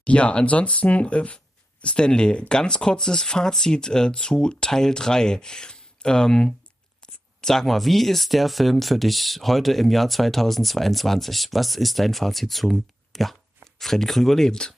Ja, ansonsten, äh, Stanley, ganz kurzes Fazit äh, zu Teil 3. Ähm, Sag mal, wie ist der Film für dich heute im Jahr 2022? Was ist dein Fazit zum Freddy Krüger lebt.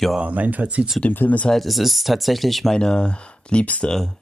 Ja, mein Fazit zu dem Film ist halt, es ist tatsächlich meine liebste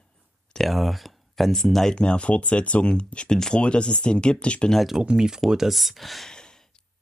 der ganzen Nightmare-Fortsetzungen. Ich bin froh, dass es den gibt. Ich bin halt irgendwie froh, dass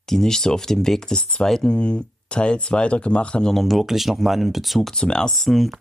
die nicht so auf dem Weg des zweiten Teils weitergemacht haben, sondern wirklich nochmal einen Bezug zum ersten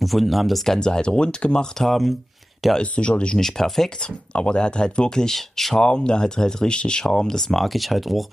gefunden haben, das Ganze halt rund gemacht haben. Der ist sicherlich nicht perfekt, aber der hat halt wirklich Charme, der hat halt richtig Charme, das mag ich halt auch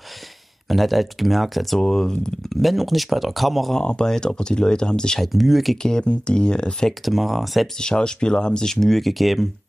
man hat halt gemerkt, also wenn auch nicht bei der Kameraarbeit, aber die Leute haben sich halt Mühe gegeben, die Effekte machen, selbst die Schauspieler haben sich Mühe gegeben.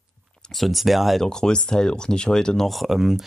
Sonst wäre halt der Großteil auch nicht heute noch ähm,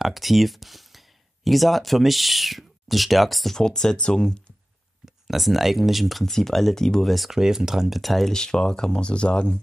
aktiv. Wie gesagt, für mich die stärkste Fortsetzung. Das sind eigentlich im Prinzip alle, die wo Wes Craven dran beteiligt war, kann man so sagen.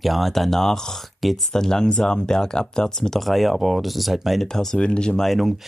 Ja, danach geht's dann langsam bergabwärts mit der Reihe, aber das ist halt meine persönliche Meinung.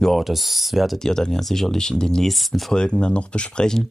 Ja, das werdet ihr dann ja sicherlich in den nächsten Folgen dann noch besprechen.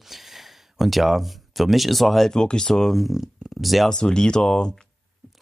Und ja, für mich ist er halt wirklich so sehr solider,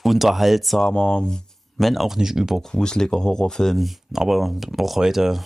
unterhaltsamer, wenn auch nicht übergruseliger Horrorfilm. Aber auch heute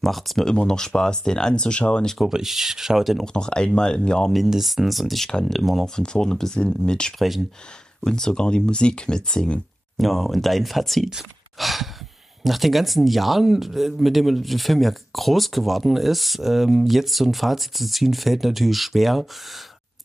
macht es mir immer noch Spaß, den anzuschauen. Ich glaube, ich schaue den auch noch einmal im Jahr mindestens und ich kann immer noch von vorne bis hinten mitsprechen und sogar die Musik mitsingen. Ja, und dein Fazit? Nach den ganzen Jahren, äh, mit dem der Film ja groß geworden ist, ähm, jetzt so ein Fazit zu ziehen, fällt natürlich schwer.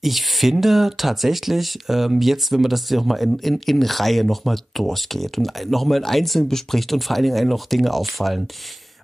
Ich finde tatsächlich, ähm, jetzt, wenn man das nochmal in, in, in Reihe nochmal durchgeht und nochmal in Einzelnen bespricht und vor allen Dingen noch Dinge auffallen,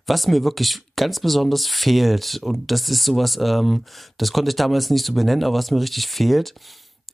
was mir wirklich ganz besonders fehlt, und das ist sowas, ähm, das konnte ich damals nicht so benennen, aber was mir richtig fehlt,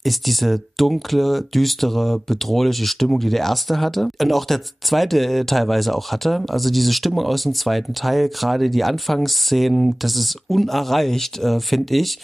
ist diese dunkle, düstere, bedrohliche Stimmung, die der erste hatte und auch der zweite äh, teilweise auch hatte. Also diese Stimmung aus dem zweiten Teil, gerade die Anfangsszenen, das ist unerreicht, äh, finde ich.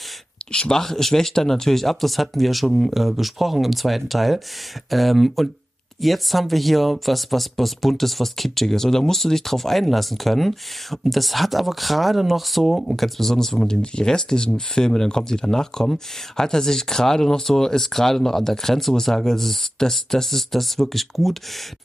Schwach, schwächt dann natürlich ab, das hatten wir schon äh, besprochen im zweiten Teil. Ähm, und jetzt haben wir hier was, was, was Buntes, was Kitschiges. Und da musst du dich drauf einlassen können. Und das hat aber gerade noch so, und ganz besonders, wenn man die restlichen Filme, dann kommt, die danach kommen, hat sich gerade noch so, ist gerade noch an der Grenze, wo ich sage, das ist, das, das ist, das ist wirklich gut.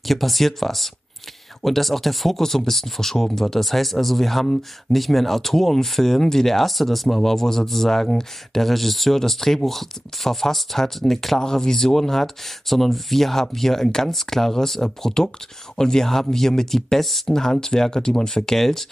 Hier passiert was und dass auch der Fokus so ein bisschen verschoben wird. Das heißt also, wir haben nicht mehr einen Autorenfilm, wie der erste das mal war, wo sozusagen der Regisseur das Drehbuch verfasst hat, eine klare Vision hat, sondern wir haben hier ein ganz klares äh, Produkt und wir haben hier mit die besten Handwerker, die man für Geld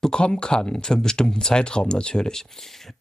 bekommen kann, für einen bestimmten Zeitraum natürlich.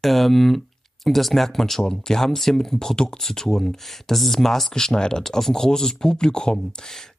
Ähm, und das merkt man schon. Wir haben es hier mit einem Produkt zu tun. Das ist maßgeschneidert auf ein großes Publikum,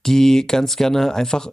die ganz gerne einfach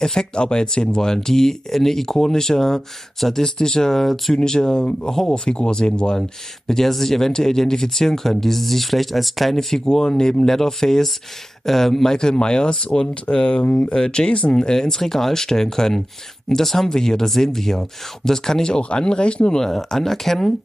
Effektarbeit sehen wollen, die eine ikonische, sadistische, zynische Horrorfigur sehen wollen, mit der sie sich eventuell identifizieren können, die sie sich vielleicht als kleine Figur neben Leatherface, äh, Michael Myers und ähm, äh, Jason äh, ins Regal stellen können. Und das haben wir hier, das sehen wir hier. Und das kann ich auch anrechnen oder anerkennen.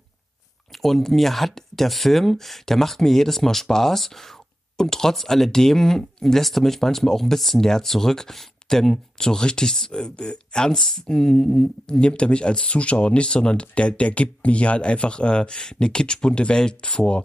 Und mir hat der Film, der macht mir jedes Mal Spaß. Und trotz alledem lässt er mich manchmal auch ein bisschen leer zurück. Denn so richtig äh, ernst nimmt er mich als Zuschauer nicht, sondern der, der gibt mir hier halt einfach äh, eine kitschbunte Welt vor.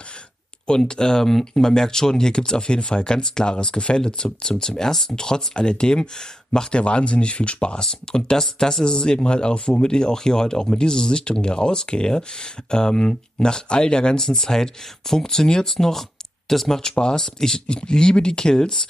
Und ähm, man merkt schon, hier gibt's auf jeden Fall ganz klares Gefälle zum, zum, zum ersten. Trotz alledem macht der wahnsinnig viel Spaß. Und das, das ist es eben halt auch, womit ich auch hier heute auch mit dieser Sichtung hier rausgehe. Ähm, nach all der ganzen Zeit funktioniert's noch. Das macht Spaß. Ich, ich liebe die Kills.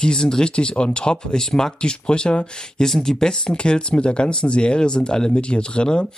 Die, sind richtig on top. Ich mag die Sprüche. Hier sind die besten Kills mit der ganzen Serie, sind alle mit hier drinne.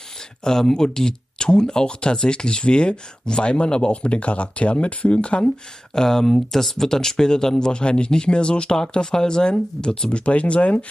Ähm, und die tun auch tatsächlich weh, weil man aber auch mit den Charakteren mitfühlen kann. Ähm, das wird dann später dann wahrscheinlich nicht mehr so stark der Fall sein, wird zu besprechen sein.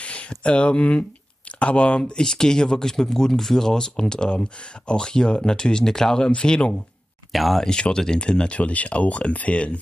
Ähm, aber ich gehe hier wirklich mit einem guten Gefühl raus und ähm, auch hier natürlich eine klare Empfehlung. Ja, ich würde den Film natürlich auch empfehlen.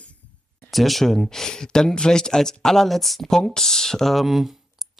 Sehr schön. Dann vielleicht als allerletzten Punkt, ähm,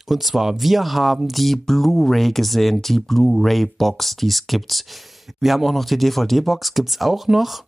und zwar, wir haben die Blu-ray gesehen, die Blu-ray-Box, die es gibt. Wir haben auch noch die DVD-Box, gibt's auch noch.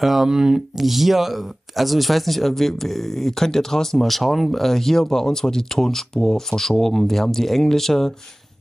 Ähm, hier, also ich weiß nicht, äh, wir, wir, ihr könnt ja draußen mal schauen. Äh, hier bei uns war die Tonspur verschoben. Wir haben die englische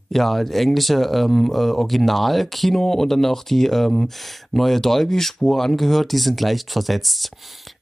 ja, englische ähm, äh, Originalkino und dann auch die ähm, neue Dolby-Spur angehört, die sind leicht versetzt.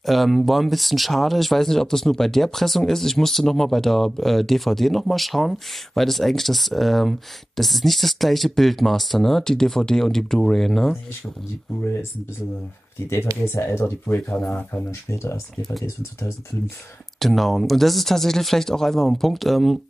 Ähm, war ein bisschen schade. Ich weiß nicht, ob das nur bei der Pressung ist. Ich musste noch mal bei der äh, DVD noch mal schauen, weil das eigentlich das, ähm, das ist nicht das gleiche Bildmaster, ne? Die DVD und die Blu-ray, ne? Ich glaube, die Blu-ray ist ein bisschen, die DVD ist ja älter, die Blu-ray kam ja, kam ja später erst. Die DVD ist von 2005. Genau. Und das ist tatsächlich vielleicht auch einfach ein Punkt, ähm,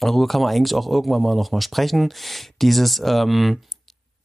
darüber kann man eigentlich auch irgendwann mal noch mal sprechen. Dieses, ähm,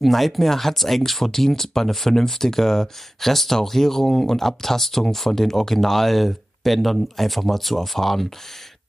Nightmare hat es eigentlich verdient, bei einer vernünftigen Restaurierung und Abtastung von den Originalbändern einfach mal zu erfahren.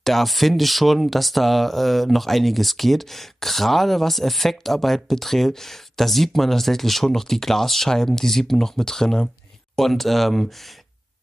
Da finde ich schon, dass da äh, noch einiges geht. Gerade was Effektarbeit betrifft, da sieht man tatsächlich schon noch die Glasscheiben, die sieht man noch mit drinne. Und ähm,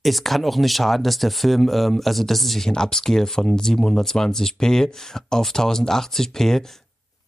es kann auch nicht schaden, dass der Film, ähm, also das ist sich ein Upscale von 720p auf 1080p,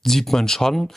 sieht man schon,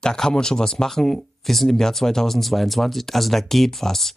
da kann man schon was machen. Wir sind im Jahr 2022, also da geht was.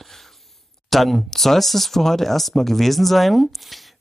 Dann soll es das für heute erstmal gewesen sein.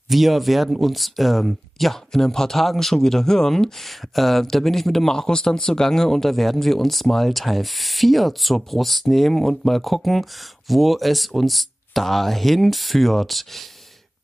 Wir werden uns ähm, ja in ein paar Tagen schon wieder hören. Äh, da bin ich mit dem Markus dann zugange und da werden wir uns mal Teil 4 zur Brust nehmen und mal gucken, wo es uns dahin führt.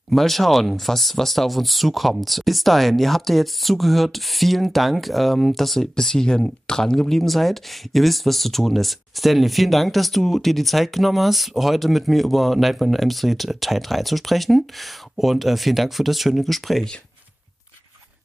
Mal schauen, was, was da auf uns zukommt. Bis dahin, ihr habt ja jetzt zugehört. Vielen Dank, ähm, dass ihr bis hierhin dran geblieben seid. Ihr wisst, was zu tun ist. Stanley, vielen Dank, dass du dir die Zeit genommen hast, heute mit mir über Nightmare on M Street äh, Teil 3 zu sprechen. Und äh, vielen Dank für das schöne Gespräch.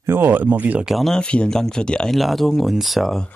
Ja, immer wieder gerne. Vielen Dank für die Einladung und ja,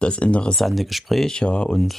das interessante Gespräch, ja, und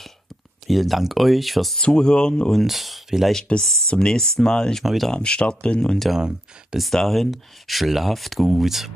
Vielen Dank euch fürs Zuhören und vielleicht bis zum nächsten Mal, wenn ich mal wieder am Start bin. Und ja, bis dahin, schlaft gut.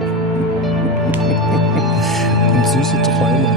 und süße Träume.